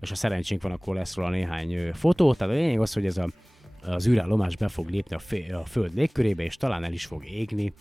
és a szerencsénk van, akkor lesz róla néhány fotó. Tehát a lényeg az, hogy ez a, az űrállomás be fog lépni a, fé, a Föld légkörébe, és talán el is fog égni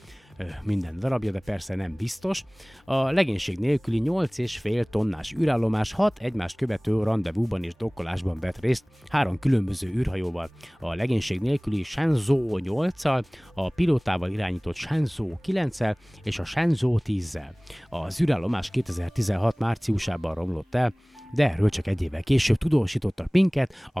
minden darabja, de persze nem biztos. A legénység nélküli 8,5 tonnás űrállomás 6 egymást követő rendezvúban és dokkolásban vett részt három különböző űrhajóval. A legénység nélküli Shenzhou 8-al, a pilótával irányított Shenzhou 9-el és a Shenzhou 10-zel. Az űrállomás 2016 márciusában romlott el, de erről csak egy évvel később tudósítottak minket, a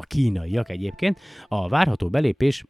kínaiak egyébként. A várható belépés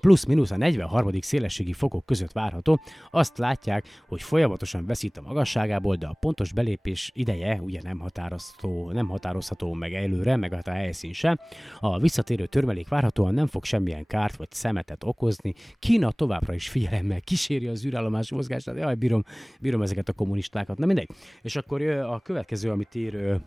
plusz-minusz a 43. szélességi fokok között várható, azt látják, hogy folyamatosan veszít a magasságából, de a pontos belépés ideje ugye nem határozható, nem határozható meg előre, meg hát a helyszín sem. A visszatérő törmelék várhatóan nem fog semmilyen kárt vagy szemetet okozni. Kína továbbra is figyelemmel kíséri az űrállomás mozgását. Jaj, bírom, bírom ezeket a kommunistákat. Na mindegy. És akkor a következő, amit ír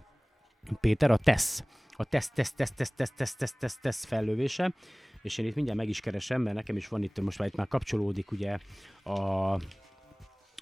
Péter, a TESZ. A TESZ, TESZ, TESZ, TESZ, TESZ, TESZ, TESZ, TESZ, TESZ fellövése és én itt mindjárt meg is keresem, mert nekem is van itt, most már itt már kapcsolódik ugye a,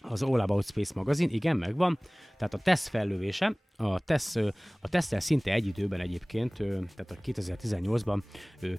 az All About Space magazin, igen, megvan. Tehát a TESZ fellövése, a TESZ, a tesz szinte egy időben egyébként, tehát a 2018-ban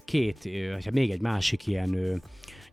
két, hát még egy másik ilyen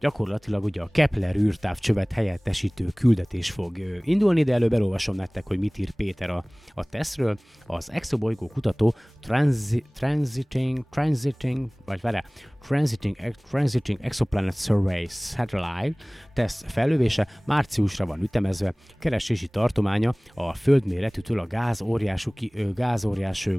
gyakorlatilag ugye a Kepler űrtávcsövet helyettesítő küldetés fog indulni, de előbb elolvasom nektek, hogy mit ír Péter a, a teszről. Az exobolygó kutató transi, transiting, transiting, vagy vele, Transiting, Transiting Exoplanet Survey Satellite teszt fellövése márciusra van ütemezve. Keresési tartománya a földméretűtől a gázóriású, gázóriás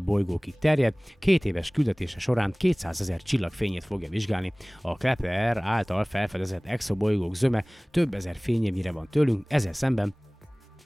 bolygókig terjed. Két éves küldetése során 200 ezer csillagfényét fogja vizsgálni. A Kepler által felfedezett exobolygók zöme több ezer fényévnyire van tőlünk, ezzel szemben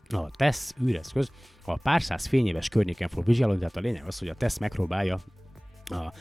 a TESZ űreszköz a pár száz fényéves környéken fog vizsgálódni, tehát a lényeg az, hogy a TESZ megpróbálja a,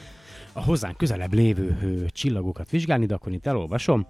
a hozzánk közelebb lévő ö, csillagokat vizsgálni, de akkor itt elolvasom.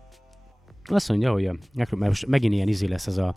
Azt mondja, hogy a, most megint ilyen izé lesz ez a,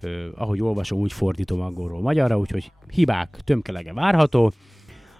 ö, ahogy olvasom, úgy fordítom angolról magyarra, úgyhogy hibák tömkelege várható.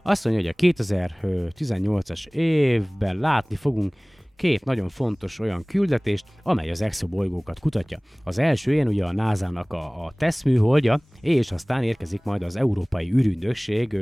Azt mondja, hogy a 2018-as évben látni fogunk két nagyon fontos olyan küldetést, amely az exobolygókat kutatja. Az első ilyen ugye a NASA-nak a, a TESS műholdja, és aztán érkezik majd az Európai űrügynökség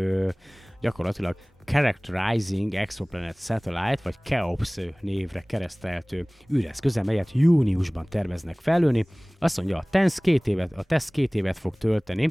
gyakorlatilag Characterizing Exoplanet Satellite, vagy KEOPS névre kereszteltő űreszköze, melyet júniusban terveznek felülni. Azt mondja, a TESS két évet, a TESS két évet fog tölteni,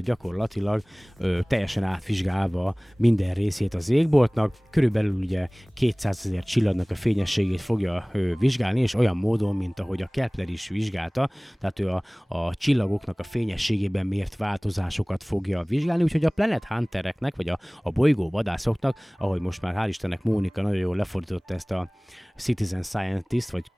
gyakorlatilag ö, teljesen átvizsgálva minden részét az égboltnak, körülbelül ugye 200 ezer csillagnak a fényességét fogja ö, vizsgálni, és olyan módon, mint ahogy a Kepler is vizsgálta, tehát ő a, a csillagoknak a fényességében mért változásokat fogja vizsgálni, úgyhogy a Planet Huntereknek, vagy a, a bolygó vadászoknak, ahogy most már hál' Istennek Mónika nagyon jól lefordította ezt a citizen scientist, vagy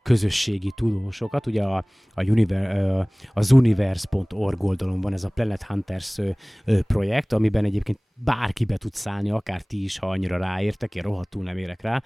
közösségi tudósokat, ugye a, a univer, az universe.org oldalon van ez a Planet Hunters projekt, amiben egyébként bárki be tud szállni, akár ti is, ha annyira ráértek, én rohadtul nem érek rá.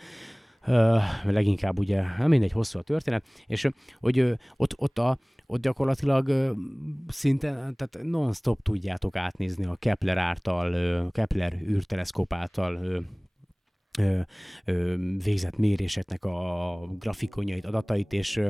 Leginkább ugye, nem mindegy, hosszú a történet, és hogy ott, ott, a, ott gyakorlatilag szinte, tehát non-stop tudjátok átnézni a Kepler által, Kepler űrteleszkóp által ö, végzett méréseknek a grafikonjait, adatait, és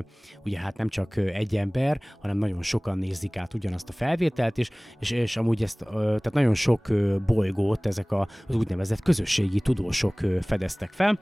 ugye hát nem csak egy ember, hanem nagyon sokan nézik át ugyanazt a felvételt, és, és, és amúgy ezt, tehát nagyon sok bolygót ezek a, az úgynevezett közösségi tudósok fedeztek fel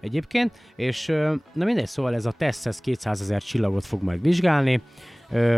egyébként, és na mindegy, szóval ez a TESS 200 ezer csillagot fog majd vizsgálni,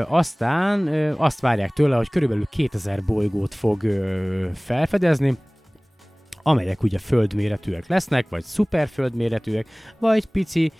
aztán azt várják tőle, hogy körülbelül 2000 bolygót fog felfedezni, amelyek ugye földméretűek lesznek, vagy szuperföldméretűek, vagy pici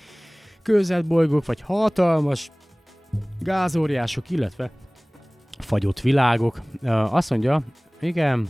közelbolygók, vagy hatalmas gázóriások, illetve fagyott világok. Azt mondja, igen,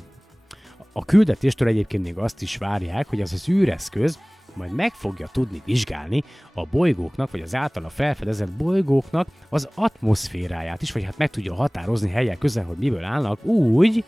a küldetéstől egyébként még azt is várják, hogy az az űreszköz majd meg fogja tudni vizsgálni a bolygóknak, vagy az általa felfedezett bolygóknak az atmoszféráját is, vagy hát meg tudja határozni helyek közel, hogy miből állnak, úgy,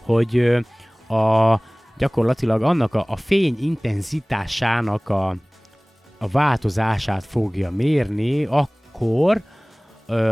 hogy a gyakorlatilag annak a, a fény intenzitásának a, a változását fogja mérni akkor,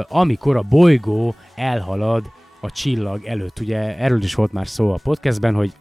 amikor a bolygó elhalad a csillag előtt. Ugye erről is volt már szó a podcastben, hogy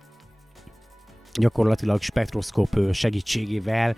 gyakorlatilag spektroszkóp segítségével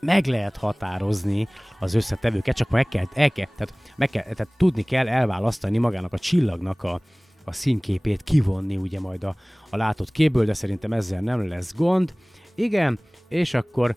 meg lehet határozni az összetevőket, csak meg kell, el kell, tehát, meg kell, tehát tudni kell elválasztani magának a csillagnak a, a színképét kivonni ugye majd a, a látott képből, de szerintem ezzel nem lesz gond. Igen, és akkor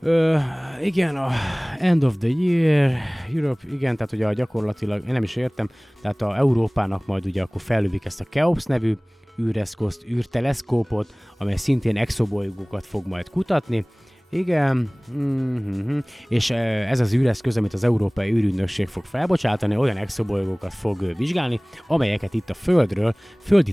Ö, igen, a End of the Year, Europe, igen, tehát ugye a gyakorlatilag, én nem is értem, tehát a Európának majd ugye akkor fellövik ezt a Keops nevű űreszközt, űrteleszkópot, amely szintén exobolygókat fog majd kutatni, igen, mm-hmm. és ez az űreszköz, amit az Európai űrügynökség fog felbocsátani, olyan exobolygókat fog vizsgálni, amelyeket itt a Földről földi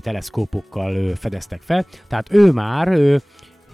teleszkópokkal fedeztek fel. Tehát ő már ő,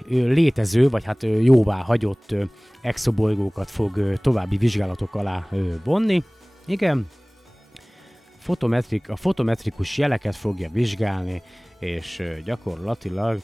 létező, vagy hát jóvá hagyott exobolygókat fog további vizsgálatok alá vonni. Igen, fotometrik, a fotometrikus jeleket fogja vizsgálni, és gyakorlatilag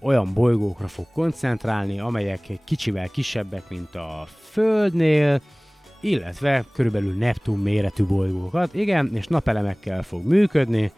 olyan bolygókra fog koncentrálni, amelyek kicsivel kisebbek, mint a Földnél, illetve körülbelül Neptun méretű bolygókat, igen, és napelemekkel fog működni,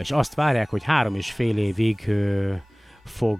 és azt várják, hogy három és fél évig fog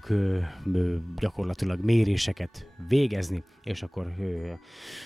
gyakorlatilag méréseket végezni, és akkor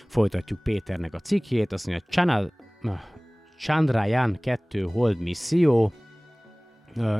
folytatjuk Péternek a cikkét, azt mondja, Chana, Chandrayaan 2 Hold misszió,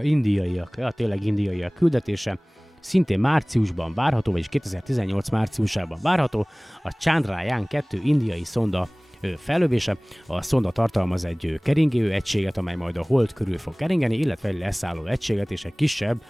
indiaiak, ja, tényleg indiaiak küldetése, szintén márciusban várható, vagyis 2018 márciusában várható, a Chandrayaan 2 indiai szonda fellövése. A szonda tartalmaz egy keringő egységet, amely majd a hold körül fog keringeni, illetve egy leszálló egységet és egy kisebb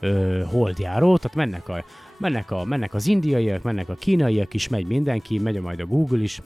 ö, holdjáró, tehát mennek a mennek, a, mennek az indiaiak, mennek a kínaiak is, megy mindenki, megy majd a Google is,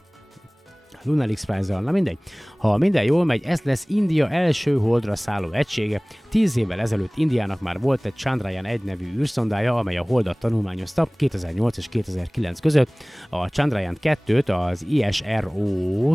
Lunar x na mindegy. Ha minden jól megy, ez lesz India első holdra szálló egysége. Tíz évvel ezelőtt Indiának már volt egy Chandrayaan 1 nevű űrszondája, amely a holdat tanulmányozta 2008 és 2009 között. A Chandrayaan 2-t az ISRO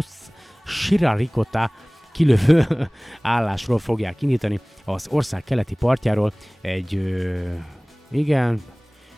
Shirarikota kilövő állásról fogják indítani az ország keleti partjáról egy, ö, igen,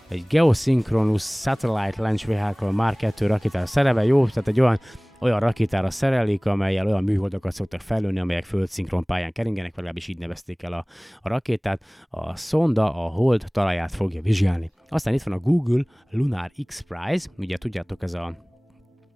egy Geosynchronous Satellite Launch Vehicle Mark 2 rakétára szerelve, jó, tehát egy olyan olyan rakétára szerelik, amelyel olyan műholdakat szoktak felülni, amelyek földszinkron pályán keringenek, legalábbis így nevezték el a, a rakétát. A szonda a hold talaját fogja vizsgálni. Aztán itt van a Google Lunar X Prize, ugye tudjátok ez a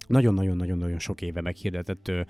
nagyon-nagyon-nagyon-nagyon sok éve meghirdetett ö,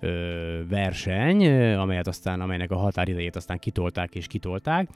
ö, verseny, amelyet aztán, amelynek a határidejét aztán kitolták és kitolták,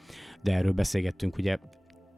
de erről beszélgettünk ugye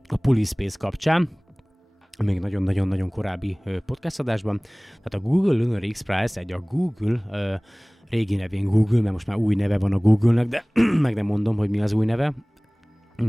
a Pulispace kapcsán, még nagyon-nagyon-nagyon korábbi podcast adásban. Tehát a Google Lunar X Prize egy a Google régi nevén Google, mert most már új neve van a Google-nek, de meg nem mondom, hogy mi az új neve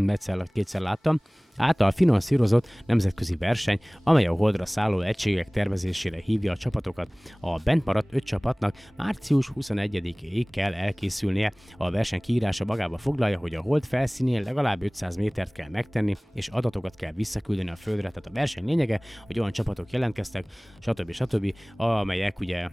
egyszer, kétszer láttam, által finanszírozott nemzetközi verseny, amely a holdra szálló egységek tervezésére hívja a csapatokat. A bent maradt öt csapatnak március 21-ig kell elkészülnie. A verseny kiírása magába foglalja, hogy a hold felszínén legalább 500 métert kell megtenni, és adatokat kell visszaküldeni a földre. Tehát a verseny lényege, hogy olyan csapatok jelentkeztek, stb. stb., amelyek ugye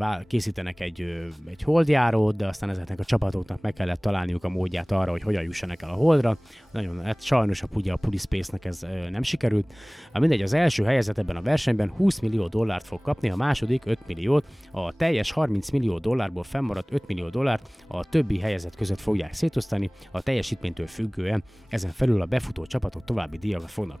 készítenek egy, egy holdjárót, de aztán ezeknek a csapatoknak meg kellett találniuk a módját arra, hogy hogyan jussanak el a holdra. Nagyon, hát sajnos a, ugye a Pulispace-nek ez nem sikerült. A mindegy, az első helyezett ebben a versenyben 20 millió dollárt fog kapni, a második 5 milliót, a teljes 30 millió dollárból fennmaradt 5 millió dollárt a többi helyezett között fogják szétosztani, a teljesítménytől függően ezen felül a befutó csapatok további díjakat fognak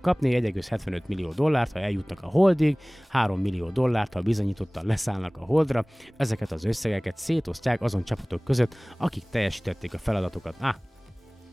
kapni, 1,75 millió dollárt, ha eljutnak a holdig, 3 millió dollárt, ha bizonyítottan leszállnak a hold Holdra, ezeket az összegeket szétosztják azon csapatok között, akik teljesítették a feladatokat. Ah,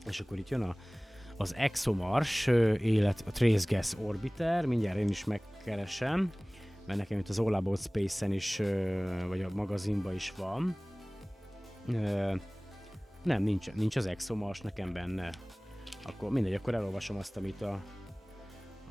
és akkor itt jön a, az ExoMars élet, a Trace Gas Orbiter, mindjárt én is megkeresem, mert nekem itt az All About Space-en is, vagy a magazinban is van. Nem, nincs, nincs az ExoMars nekem benne. Akkor mindegy, akkor elolvasom azt, amit a,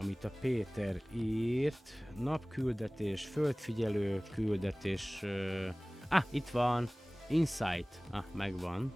amit a Péter írt. Napküldetés, földfigyelő küldetés. Uh, ah, itt van. Insight. Ah, megvan.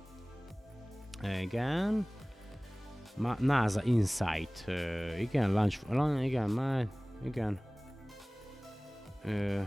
Igen. Ma, NASA Insight. Uh, igen, launch, launch igen, már, igen. Uh,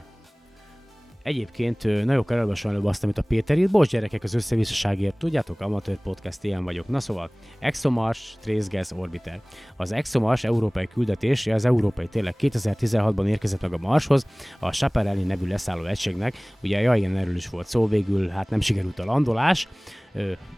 Egyébként nagyon kell elolvasom előbb azt, amit a Péter írt. Bocs gyerekek az összevisszaságért, tudjátok, amatőr podcast ilyen vagyok. Na szóval, ExoMars Trace Orbiter. Az ExoMars európai küldetés, az európai tényleg 2016-ban érkezett meg a Marshoz, a Chaparelli nevű leszálló egységnek. Ugye, ja igen, erről is volt szó, végül hát nem sikerült a landolás,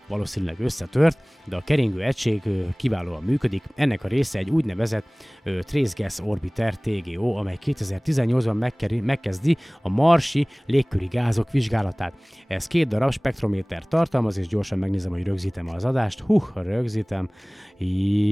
valószínűleg összetört, de a keringő egység kiválóan működik. Ennek a része egy úgynevezett Trace Gas Orbiter TGO, amely 2018-ban megkezdi a marsi légköri gázok vizsgálatát. Ez két darab spektrométer tartalmaz, és gyorsan megnézem, hogy rögzítem az adást. Hú, rögzítem.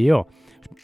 Jó.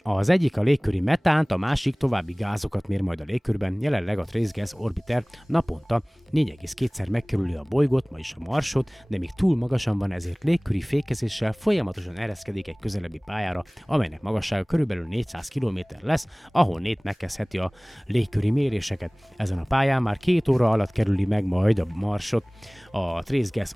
Az egyik a légköri metánt, a másik további gázokat mér majd a légkörben. Jelenleg a Trace Orbiter naponta 4,2-szer megkerüli a bolygót, vagyis a Marsot, de még túl magasan van, ezért légköri fékezéssel folyamatosan ereszkedik egy közelebbi pályára, amelynek magassága körülbelül 400 km lesz, ahol nét megkezdheti a légköri méréseket. Ezen a pályán már két óra alatt kerüli meg majd a Marsot. A Trace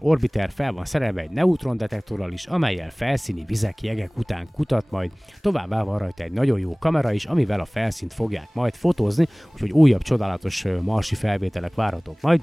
Orbiter fel van szerelve egy neutrondetektorral is, amelyel felszíni vizek, jegek után kutat majd, továbbá van rajta egy nagyon jó kamera is, amivel a felszínt fogják majd fotózni, úgyhogy újabb csodálatos marsi felvételek várhatók majd.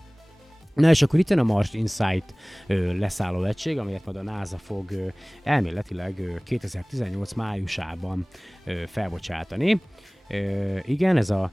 Na és akkor itt jön a Mars Insight ö, leszálló egység, amelyet majd a NASA fog ö, elméletileg ö, 2018 májusában ö, felbocsátani. Ö, igen, ez a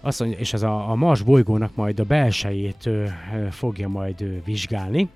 azt mondja, és ez a, a Mars bolygónak majd a belsejét ö, ö, fogja majd ö, vizsgálni.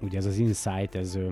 Ugye ez az Insight, ez ö,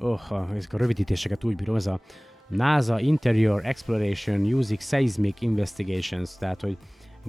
oh, ezek a rövidítéseket úgy bírom, ez a NASA Interior Exploration Using Seismic Investigations, tehát hogy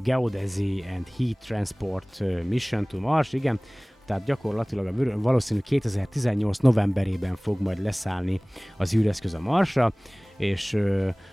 Geodesy and Heat Transport Mission to Mars, igen, tehát gyakorlatilag a valószínű 2018 novemberében fog majd leszállni az űreszköz a Marsra, és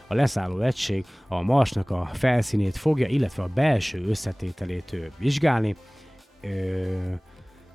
a leszálló egység a Marsnak a felszínét fogja, illetve a belső összetételét vizsgálni.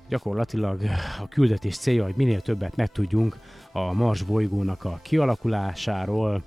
Gyakorlatilag a küldetés célja, hogy minél többet megtudjunk a Mars bolygónak a kialakulásáról,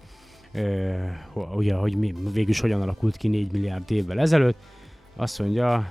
ugye, hogy mi, végülis hogyan alakult ki 4 milliárd évvel ezelőtt. Azt mondja,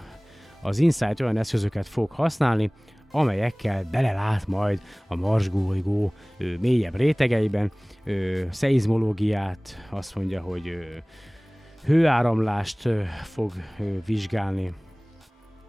az Insight olyan eszközöket fog használni, amelyekkel belelát majd a marsgolygó mélyebb rétegeiben, ö, szeizmológiát, azt mondja, hogy hőáramlást fog vizsgálni,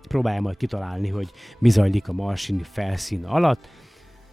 próbálja majd kitalálni, hogy mi zajlik a marsini felszín alatt,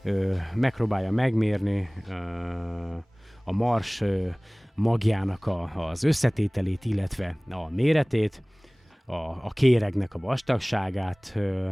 ö, megpróbálja megmérni ö, a mars ö, magjának a, az összetételét, illetve a méretét, a, a kéregnek a vastagságát, ö,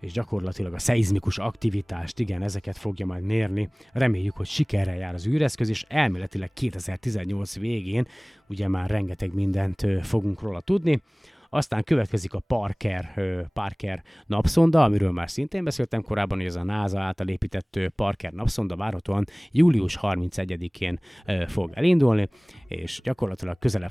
és gyakorlatilag a szeizmikus aktivitást, igen, ezeket fogja majd mérni. Reméljük, hogy sikerrel jár az űreszköz, és elméletileg 2018 végén ugye már rengeteg mindent fogunk róla tudni. Aztán következik a Parker, Parker napszonda, amiről már szintén beszéltem korábban, hogy ez a NASA által épített Parker napszonda várhatóan július 31-én fog elindulni, és gyakorlatilag közelebb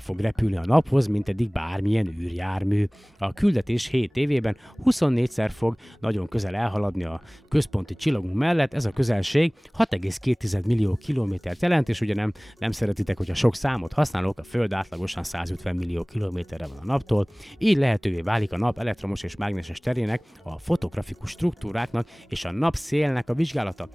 fog repülni a naphoz, mint eddig bármilyen űrjármű. A küldetés 7 évében 24-szer fog nagyon közel elhaladni a központi csillagunk mellett. Ez a közelség 6,2 millió kilométert jelent, és ugye nem, nem szeretitek, hogyha sok számot használok, a Föld átlagosan 150 millió kilométerre van a naptól, így lehetővé válik a nap elektromos és mágneses terének, a fotografikus struktúráknak és a napszélnek a vizsgálata.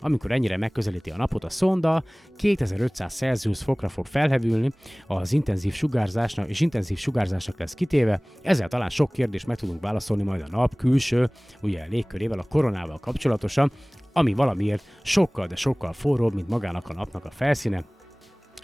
Amikor ennyire megközelíti a napot a szonda, 2500 Celsius fokra fog felhevülni, az intenzív sugárzásnak és intenzív sugárzásnak lesz kitéve, ezzel talán sok kérdést meg tudunk válaszolni majd a nap külső, ugye légkörével, a koronával kapcsolatosan, ami valamiért sokkal, de sokkal forróbb, mint magának a napnak a felszíne,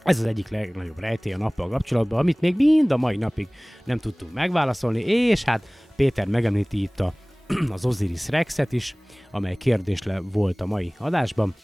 ez az egyik legnagyobb rejtély a nappal kapcsolatban, amit még mind a mai napig nem tudtunk megválaszolni, és hát Péter megemlíti itt a, az Osiris Rexet is, amely kérdés le volt a mai adásban.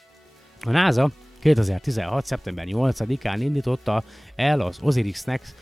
A NASA 2016. szeptember 8-án indította el az Osiris Rex,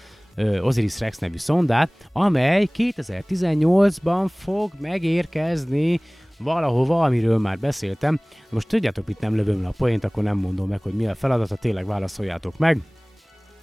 Osiris Rex nevű szondát, amely 2018-ban fog megérkezni valahova, amiről már beszéltem. Most tudjátok, itt nem lövöm le a poént, akkor nem mondom meg, hogy mi a feladata, tényleg válaszoljátok meg.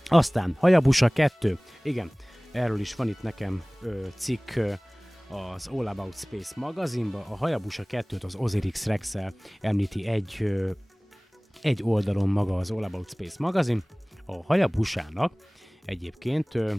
Aztán Hayabusa 2. Igen, erről is van itt nekem ö, cikk ö, az All About Space magazinban. A Hayabusa 2-t az Osiris rex említi egy, ö, egy oldalon maga az All About Space magazin. A Hayabusának egyébként ö,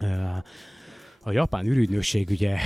ö, a japán ürügynökség ugye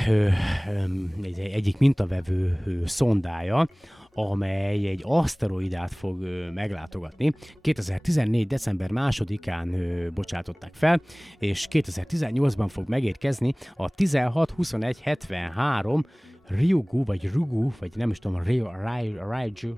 egy, egyik mintavevő szondája, amely egy aszteroidát fog meglátogatni. 2014. december 2-án ö, bocsátották fel, és 2018-ban fog megérkezni a 162173 Ryugu, vagy Rugu, vagy nem is tudom, Raiju,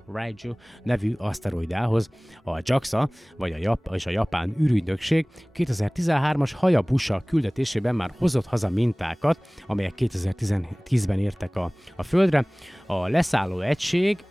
Raiju nevű aszteroidához a JAXA, vagy a Jap- és a japán űrügynökség 2013-as Hayabusa küldetésében már hozott haza mintákat, amelyek 2010-ben értek a, a Földre. A leszálló egység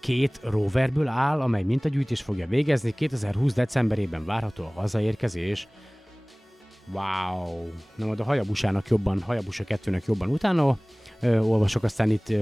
két roverből áll, amely mintagyűjtés fogja végezni. 2020. decemberében várható a hazaérkezés. Wow! Na majd a Hayabusának jobban, Hayabusa 2-nek jobban utána olvasok, aztán itt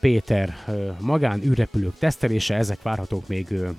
Péter magán űrrepülők tesztelése, ezek várhatók még ö,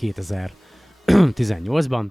2018-ban.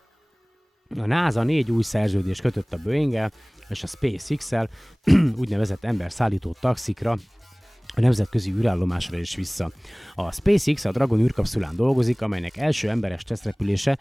A NASA négy új szerződést kötött a boeing és a SpaceX-el úgynevezett emberszállító taxikra a nemzetközi űrállomásra is vissza. A SpaceX a Dragon űrkapszulán dolgozik, amelynek első emberes tesztrepülése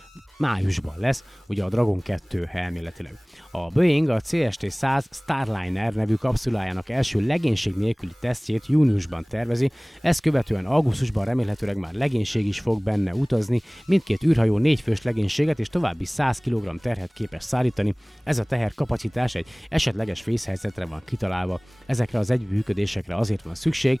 májusban lesz, ugye a Dragon 2 elméletileg. A Boeing a CST-100 Starliner nevű kapszulájának első legénység nélküli tesztjét júniusban tervezi, ezt követően augusztusban remélhetőleg már legénység is fog benne utazni, mindkét űrhajó négyfős legénységet és további 100 kg terhet képes szállítani, ez a teher kapacitás egy esetleges vészhelyzetre van kitalálva. Ezekre az egyműködésekre azért van szükség,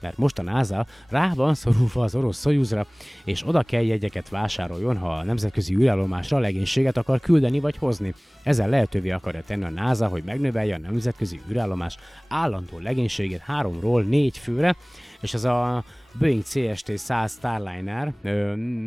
mert most a NASA rá van szorulva az orosz Szojuzra, és oda kell jegyeket vásároljon, ha a nemzetközi űrállomásra legénységet akar küldeni vagy hozni. Ezzel lehetővé akarja tenni a NASA, hogy megnövelje a nemzetközi űrállomás állandó legénységét háromról négy főre, és ez a Boeing CST-100 Starliner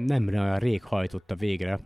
nem rég hajtotta végre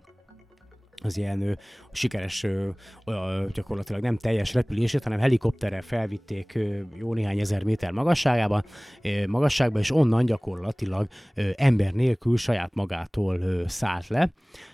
az ilyen ö, sikeres, ö, ö, gyakorlatilag nem teljes repülését, hanem helikopterrel felvitték ö, jó néhány ezer méter magasságában, ö, magasságban, és onnan gyakorlatilag ö, ember nélkül saját magától ö, szállt le.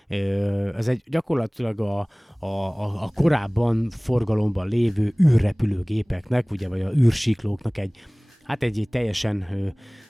Ö, ez egy gyakorlatilag a, a, a, a korábban forgalomban lévő űrrepülőgépeknek, ugye, vagy a űrsiklóknak egy hát egy, egy teljesen,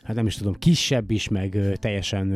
hát nem is tudom, kisebb is, meg teljesen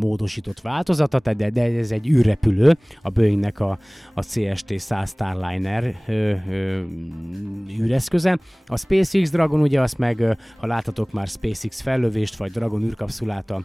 módosított változata, de, de ez egy űrrepülő, a Boeingnek a, a CST-100 Starliner űreszköze. A SpaceX Dragon ugye azt meg, ha láthatok már SpaceX fellövést, vagy Dragon űrkapszulát a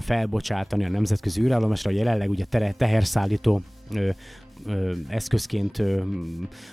felbocsátani a nemzetközi űrállomásra, jelenleg ugye teherszállító ö, eszközként ö,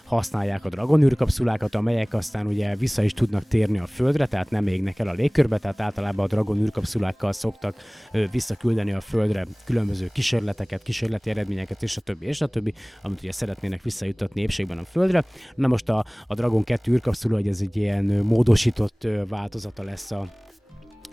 használják a Dragon űrkapszulákat, amelyek aztán ugye vissza is tudnak térni a Földre, tehát nem égnek el a légkörbe, tehát általában a Dragon űrkapszulákkal szoktak ö, visszaküldeni a Földre különböző kísérleteket, kísérleti eredményeket, és a többi, és a többi, amit ugye szeretnének visszajutatni épségben a Földre. Na most a, a Dragon 2 űrkapszula, hogy ez egy ilyen módosított változata lesz a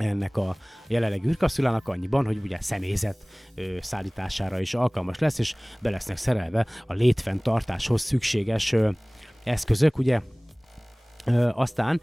ennek a jelenleg űrkapszulának annyiban, hogy ugye személyzet ö, szállítására is alkalmas lesz, és be lesznek szerelve a létfenntartáshoz szükséges ö, eszközök, ugye. Ö, aztán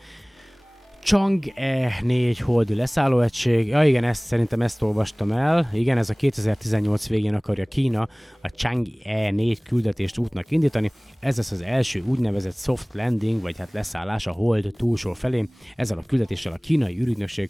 Chang E4 holdi leszállóegység. Ja igen, ezt, szerintem ezt olvastam el. Igen, ez a 2018 végén akarja Kína a Chang E4 küldetést útnak indítani. Ez lesz az első úgynevezett soft landing, vagy hát leszállás a hold túlsó felé. Ezzel a küldetéssel a kínai ürügynökség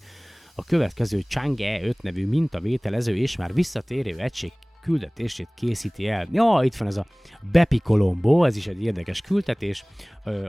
a következő Chang'e 5 nevű mintavételező és már visszatérő egység küldetését készíti el. Ja, itt van ez a Bepi Colombo, ez is egy érdekes küldetés,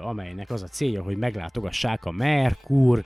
amelynek az a célja, hogy meglátogassák a Merkur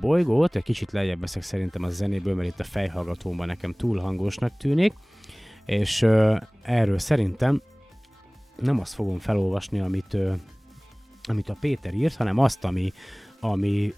bolygót. Egy kicsit lejjebb veszek szerintem a zenéből, mert itt a fejhallgatómban nekem túl hangosnak tűnik. És erről szerintem nem azt fogom felolvasni, amit, amit a Péter írt, hanem azt, ami, ami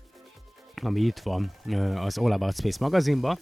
ami itt van az All About Space magazinban,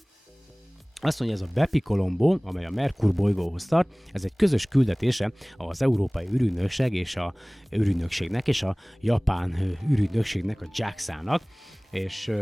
azt mondja, ez a Bepi Colombo, amely a Merkur bolygóhoz tart, ez egy közös küldetése az Európai űrügynökség és a űrügynökségnek és a Japán űrügynökségnek, a JAXA-nak, és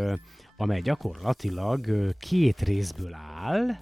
amely gyakorlatilag két részből áll.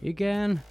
igen,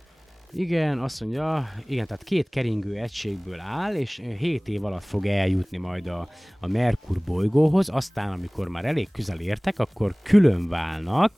igen, azt mondja, igen, tehát két keringő egységből áll, és 7 év alatt fog eljutni majd a, a Merkur bolygóhoz, aztán amikor már elég közel értek, akkor külön válnak,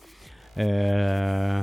ö,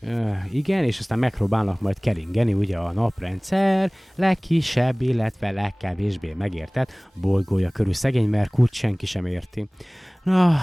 ö, igen, és aztán megpróbálnak majd keringeni ugye a naprendszer legkisebb, illetve legkevésbé megértett bolygója körül. Szegény Merkur senki sem érti. Na,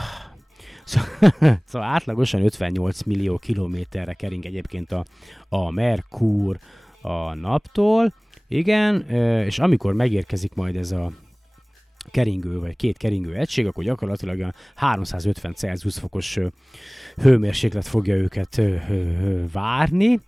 Szóval, szóval átlagosan 58 millió kilométerre kering egyébként a, a Merkur a naptól, igen, és amikor megérkezik majd ez a keringő, vagy két keringő egység, akkor gyakorlatilag a 350 Celsius fokos hőmérséklet fogja őket várni,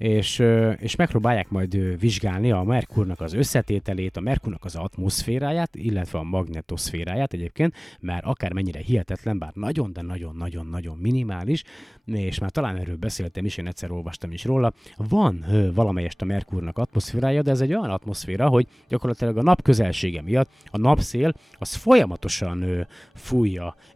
és, és megpróbálják majd vizsgálni a Merkurnak az összetételét, a Merkurnak az atmoszféráját, illetve a magnetoszféráját egyébként, mert akármennyire hihetetlen, bár nagyon, de nagyon-nagyon-nagyon minimális, és már talán erről beszéltem is, én egyszer olvastam is róla, van valamelyest a Merkurnak atmoszférája, de ez egy olyan atmoszféra, hogy gyakorlatilag a nap közelsége miatt a napszél az folyamatosan fújja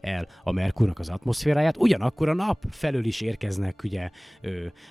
el a Merkurnak az atmoszféráját, ugyanakkor a nap felől is érkeznek ugye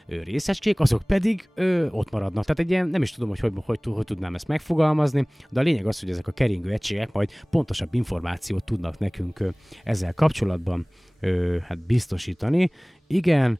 részecskék, azok pedig ö, ott maradnak. Tehát egy ilyen, nem is tudom, hogy hogy, hogy, hogy hogy tudnám ezt megfogalmazni, de a lényeg az, hogy ezek a keringő egységek majd pontosabb információt tudnak nekünk ö, ezzel kapcsolatban ö, hát biztosítani. Igen,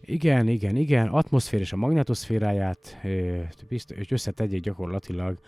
igen, igen, igen, atmoszfér és a magnetoszféráját ö, biztos, és összetegyék gyakorlatilag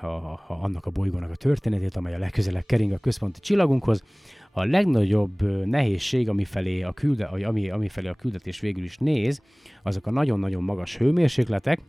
ha, ha annak a bolygónak a történetét, amely a legközelebb kering a központi csillagunkhoz. A legnagyobb nehézség, amifelé a, külde, ami, amifelé a küldetés végül is néz, azok a nagyon-nagyon magas hőmérsékletek,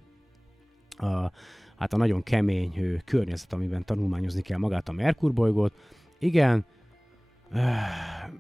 a, hát a nagyon kemény hő, környezet, amiben tanulmányozni kell magát a Merkur bolygót. Igen,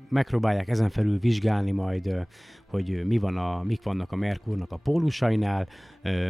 megpróbálják ezen felül vizsgálni majd, hogy mi van a, mik vannak a Merkurnak a pólusainál,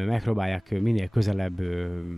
megpróbálják minél közelebb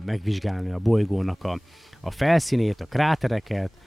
megvizsgálni a bolygónak a, a felszínét, a krátereket,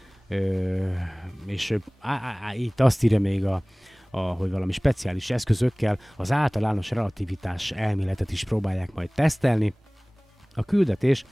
és á, á, itt azt írja még a, a, hogy valami speciális eszközökkel az általános relativitás elméletet is próbálják majd tesztelni. A küldetés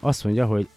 azt mondja, hogy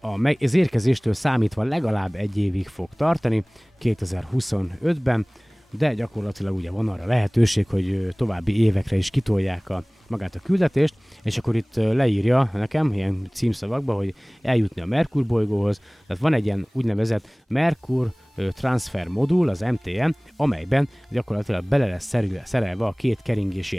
a meg, az érkezéstől számítva legalább egy évig fog tartani, 2025-ben, de gyakorlatilag ugye van arra lehetőség, hogy további évekre is kitolják a, magát a küldetést, és akkor itt leírja nekem ilyen címszavakba, hogy eljutni a Merkur bolygóhoz, tehát van egy ilyen úgynevezett Merkur Transfer modul, az MTM, amelyben gyakorlatilag bele lesz szerelve a két keringési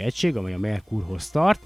egység, amely a Merkurhoz tart,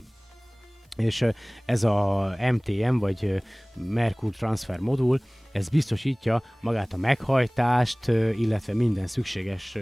és ez a MTM, vagy Merkur Transfer modul, ez biztosítja magát a meghajtást, illetve minden szükséges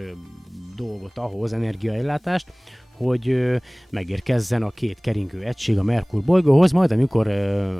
dolgot ahhoz, energiaellátást, hogy megérkezzen a két keringő egység a Merkur bolygóhoz, majd amikor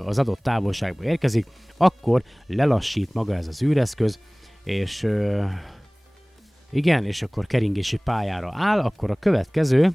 az adott távolságba érkezik, akkor lelassít maga ez az űreszköz, és igen, és akkor keringési pályára áll, akkor a következő,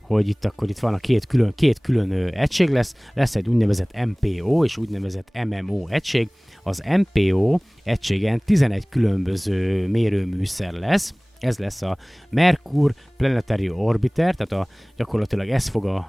hogy itt akkor itt van a két külön, két külön egység lesz, lesz egy úgynevezett MPO és úgynevezett MMO egység. Az MPO egységen 11 különböző mérőműszer lesz, ez lesz a Merkur Planetary Orbiter, tehát a, gyakorlatilag ez fog a,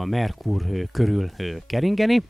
a Merkur körül keringeni.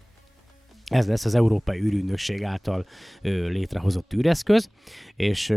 Ez lesz az Európai űrügynökség által létrehozott űreszköz, és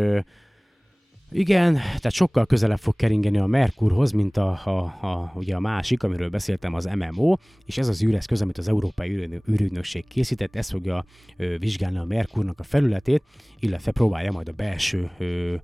igen, tehát sokkal közelebb fog keringeni a Merkurhoz, mint a, a, a, ugye a másik, amiről beszéltem, az MMO, és ez az űreszköz, amit az Európai űrügynökség készített, ez fogja ö, vizsgálni a Merkurnak a felületét, illetve próbálja majd a belső ö,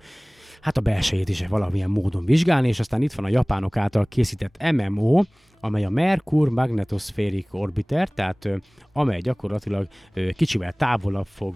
hát a belsejét is valamilyen módon vizsgálni, és aztán itt van a japánok által készített MMO, amely a Merkur Magnetospheric Orbiter, tehát ö, amely gyakorlatilag ö, kicsivel távolabb fog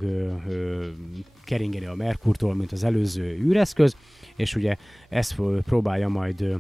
keringeni a Merkurtól, mint az előző űreszköz, és ugye ezt próbálja majd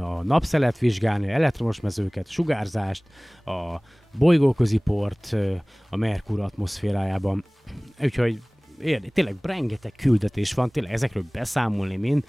a napszelet vizsgálni, elektromos mezőket, sugárzást, a bolygóközi port a Merkur atmoszférájában. Úgyhogy érni, tényleg rengeteg küldetés van, tényleg ezekről beszámolni mind,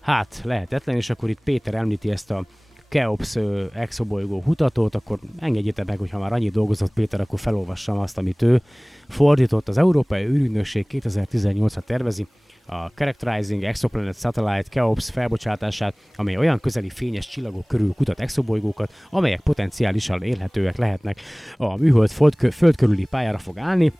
hát lehetetlen, és akkor itt Péter említi ezt a Keops exobolygó hutatót, akkor engedjétek meg, hogy ha már annyi dolgozott Péter, akkor felolvassam azt, amit ő fordított. Az Európai űrügynökség 2018-ra tervezi a Characterizing Exoplanet Satellite Keops felbocsátását, amely olyan közeli fényes csillagok körül kutat exobolygókat, amelyek potenciálisan élhetőek lehetnek. A műhold föld körüli pályára fog állni,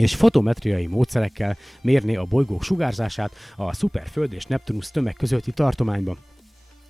és fotometriai módszerekkel mérni a bolygók sugárzását a szuperföld és Neptunusz tömeg közötti tartományban.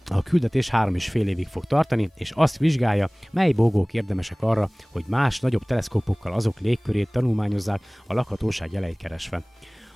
A küldetés három és fél évig fog tartani, és azt vizsgálja, mely bolygók érdemesek arra, hogy más, nagyobb teleszkópokkal azok légkörét tanulmányozzák a lakhatóság jeleit keresve.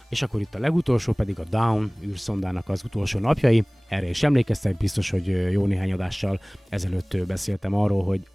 És akkor itt a legutolsó pedig a Down űrszondának az utolsó napjai. Erre is emlékeztek, biztos, hogy jó néhány adással ezelőtt beszéltem arról, hogy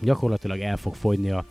gyakorlatilag el fog fogyni a,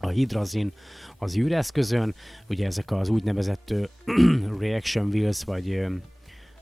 a hidrazin az űreszközön, ugye ezek az úgynevezett reaction wheels, vagy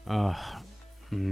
uh,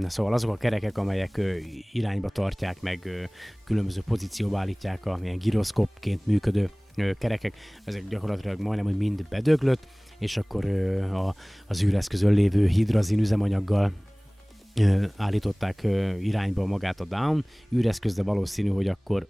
Szóval azok a kerekek, amelyek ö, irányba tartják, meg ö, különböző pozícióba állítják a ilyen gyroszkopként működő ö, kerekek, ezek gyakorlatilag majdnem, hogy mind bedöglött, és akkor a, az űreszközön lévő hidrazin üzemanyaggal állították irányba magát a Down űreszköz, de valószínű, hogy akkor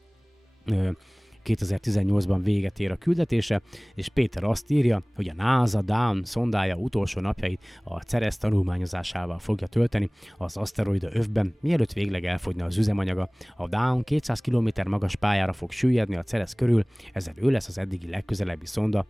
2018-ban véget ér a küldetése, és Péter azt írja, hogy a NASA Down szondája utolsó napjait a Ceres tanulmányozásával fogja tölteni az aszteroida övben, mielőtt végleg elfogyna az üzemanyaga. A Down 200 km magas pályára fog süllyedni a Ceres körül, ezzel ő lesz az eddigi legközelebbi szonda,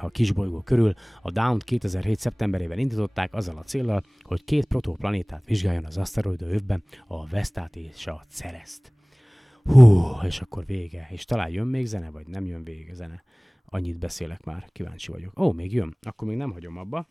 a kisbolygó körül. A Down 2007. szeptemberében indították azzal a célral, hogy két protoplanetát vizsgáljon az aszteroida övben, a Vestát és a Cereszt. Hú, és akkor vége. És talán jön még zene, vagy nem jön vége zene. Annyit beszélek már, kíváncsi vagyok. Ó, még jön. Akkor még nem hagyom abba.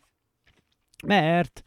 Mert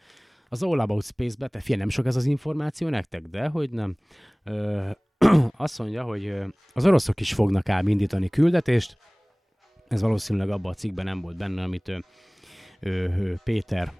az All About Space-be, te fél nem sok ez az információ nektek, de hogy nem. Ö, azt mondja, hogy az oroszok is fognak ám indítani küldetést. Ez valószínűleg abban a cikkben nem volt benne, amit ö, ö, Péter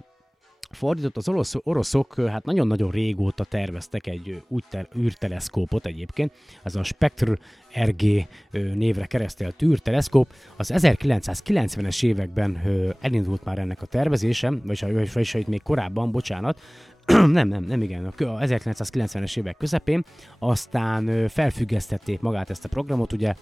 fordított, az orosz, oroszok hát nagyon-nagyon régóta terveztek egy úgy ter, űrteleszkópot egyébként, ez a Spectre RG névre keresztelt űrteleszkóp. Az 1990-es években elindult már ennek a tervezése, vagy vagyis még korábban, bocsánat, nem, nem, nem igen, a 1990-es évek közepén, aztán felfüggesztették magát ezt a programot, ugye.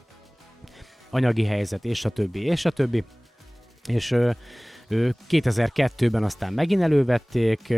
Anyagi helyzet, és a többi, és a többi, és 2002-ben aztán megint elővették,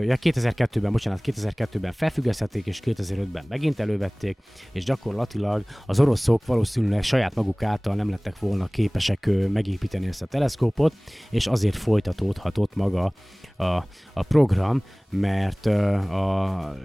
ja 2002-ben, bocsánat, 2002-ben felfüggesztették, és 2005-ben megint elővették, és gyakorlatilag az oroszok valószínűleg saját maguk által nem lettek volna képesek megépíteni ezt a teleszkópot, és azért folytatódhatott maga a, a program, mert a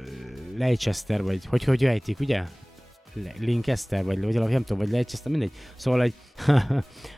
Leicester, vagy hogy hogy ejtik, ugye? Lancaster, vagy, vagy nem tudom, vagy Leicester, mindegy. Szóval egy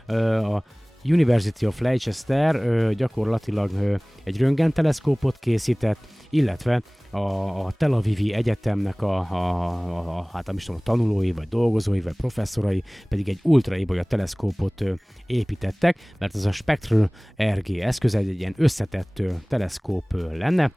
a University of Leicester ö, gyakorlatilag ö, egy röntgenteleszkópot készített, illetve a, a Tel Avivi Egyetemnek a, a, a, a, hát nem is tudom, a tanulói, vagy dolgozói, vagy professzorai pedig egy ultraibolya teleszkópot ö, építettek, mert ez a Spectral RG eszköz egy, egy ilyen összetett ö, teleszkóp ö, lenne,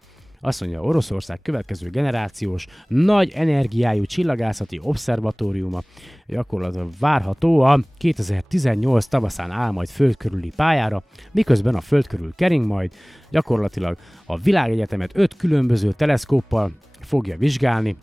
azt mondja, Oroszország következő generációs, nagy energiájú csillagászati obszervatóriuma. Gyakorlatilag várható a 2018 tavaszán áll majd föld körüli pályára, miközben a föld körül kering majd, gyakorlatilag a világegyetemet öt különböző teleszkóppal fogja vizsgálni,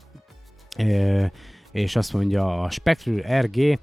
és azt mondja a Spectral RG,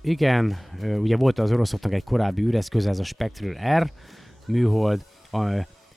igen, ugye volt az oroszoknak egy korábbi űreszköz, ez a Spectral R műhold,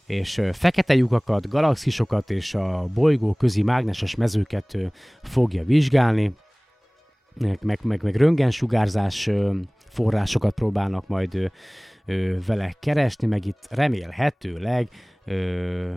és fekete lyukakat, galaxisokat és a bolygó közi mágneses mezőket fogja vizsgálni, meg, meg, meg, meg röntgensugárzás forrásokat próbálnak majd vele keresni, meg itt remélhetőleg ö,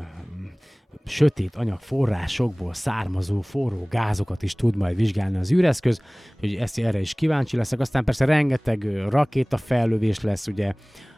sötét anyagforrásokból származó forró gázokat is tud majd vizsgálni az űreszköz, hogy ezt erre is kíváncsi leszek. Aztán persze rengeteg rakéta fellövés lesz, ugye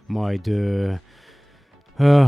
majd ö,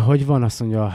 hogy van, azt mondja,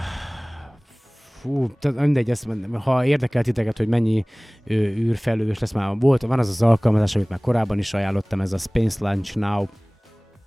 fú, tehát mindegy, ezt, ha érdekel titeket, hogy mennyi ö, űrfelős lesz, már volt, van az az alkalmazás, amit már korábban is ajánlottam, ez a Space Launch Now.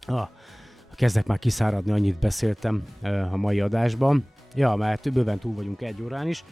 Ah, kezdek már kiszáradni, annyit beszéltem ö, a mai adásban. Ja, mert bőven túl vagyunk egy órán is.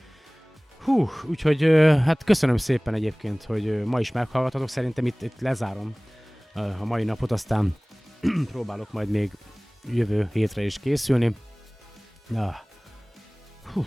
Hú, úgyhogy ö, hát köszönöm szépen egyébként, hogy ö, ma is meghallgatatok. Szerintem itt, itt lezárom ö, a mai napot, aztán próbálok majd még jövő hétre is készülni. Na. Hú.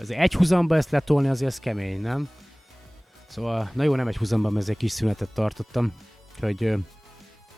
Ez egy huzamba ezt letolni azért ez kemény, nem? Szóval, na jó, nem egy huzamban, mert egy kis szünetet tartottam. Hogy ö,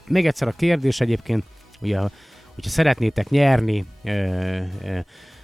még egyszer a kérdés egyébként, ugye, hogyha szeretnétek nyerni ö, ö,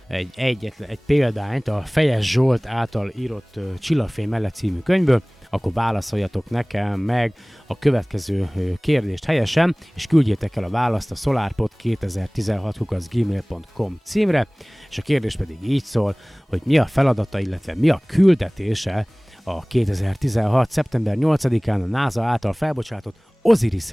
egy, egyetlen, egy példányt a Fejes Zsolt által írott ö, Csillagfény mellett című könyvből, akkor válaszoljatok nekem meg a következő kérdést helyesen, és küldjétek el a választ a solarpod2016 címre, és a kérdés pedig így szól, hogy mi a feladata, illetve mi a küldetése a 2016. szeptember 8-án a NASA által felbocsátott Osiris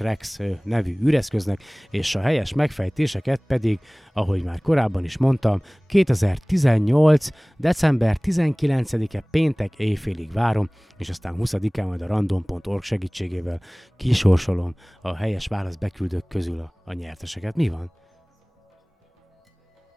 Rex nevű űreszköznek, és a helyes megfejtéseket pedig, ahogy már korábban is mondtam, 2018. december 19-e péntek éjfélig várom, és aztán 20-án majd a random.org segítségével kisorsolom a helyes válasz beküldők közül a, a nyerteseket. Mi van?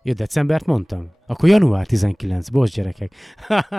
Jó, decembert mondtam? Akkor január 19, bocs gyerekek.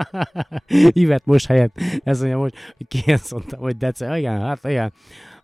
Ivet most helyett, ez olyan, hogy ki ezt mondtam, hogy december, igen, hát igen.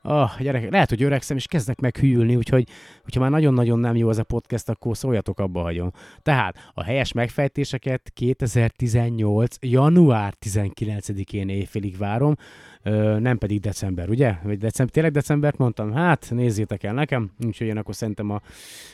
Oh, gyerek, lehet, hogy öregszem, és kezdek meghűlni, úgyhogy hogyha már nagyon-nagyon nem jó az a podcast, akkor szóljatok, abba hagyom. Tehát a helyes megfejtéseket 2018. január 19-én éjfélig várom, ö, nem pedig december, ugye? Vagy december, tényleg decembert mondtam? Hát, nézzétek el nekem, úgyhogy én akkor szerintem a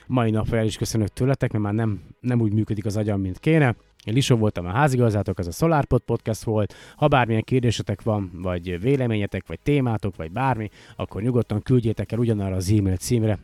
mai napra el is köszönök tőletek, mert már nem, nem úgy működik az agyam, mint kéne. Én Lisó voltam a házigazdátok, ez a SolarPod podcast volt. Ha bármilyen kérdésetek van, vagy véleményetek, vagy témátok, vagy bármi, akkor nyugodtan küldjétek el ugyanarra az e-mail címre,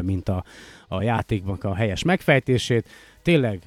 mint a, a játékban a helyes megfejtését. Tényleg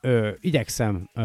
ö, igyekszem, ö,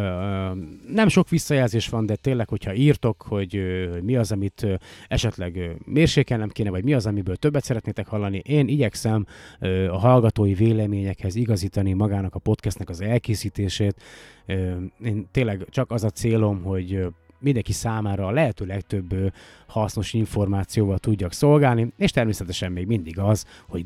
nem sok visszajelzés van, de tényleg, hogyha írtok, hogy ö, mi az, amit ö, esetleg ö, mérsékelnem kéne, vagy mi az, amiből többet szeretnétek hallani, én igyekszem ö, a hallgatói véleményekhez igazítani magának a podcastnek az elkészítését. Ö, én tényleg csak az a célom, hogy mindenki számára a lehető legtöbb hasznos információval tudjak szolgálni, és természetesen még mindig az, hogy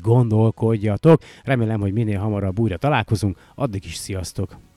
gondolkodjatok. Remélem, hogy minél hamarabb újra találkozunk, addig is sziasztok!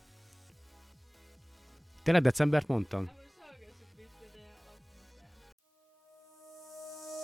Tényleg decembert mondtam?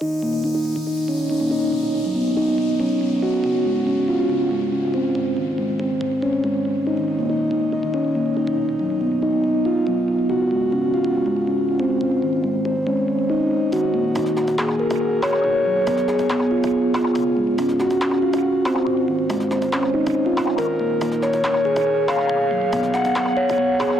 I was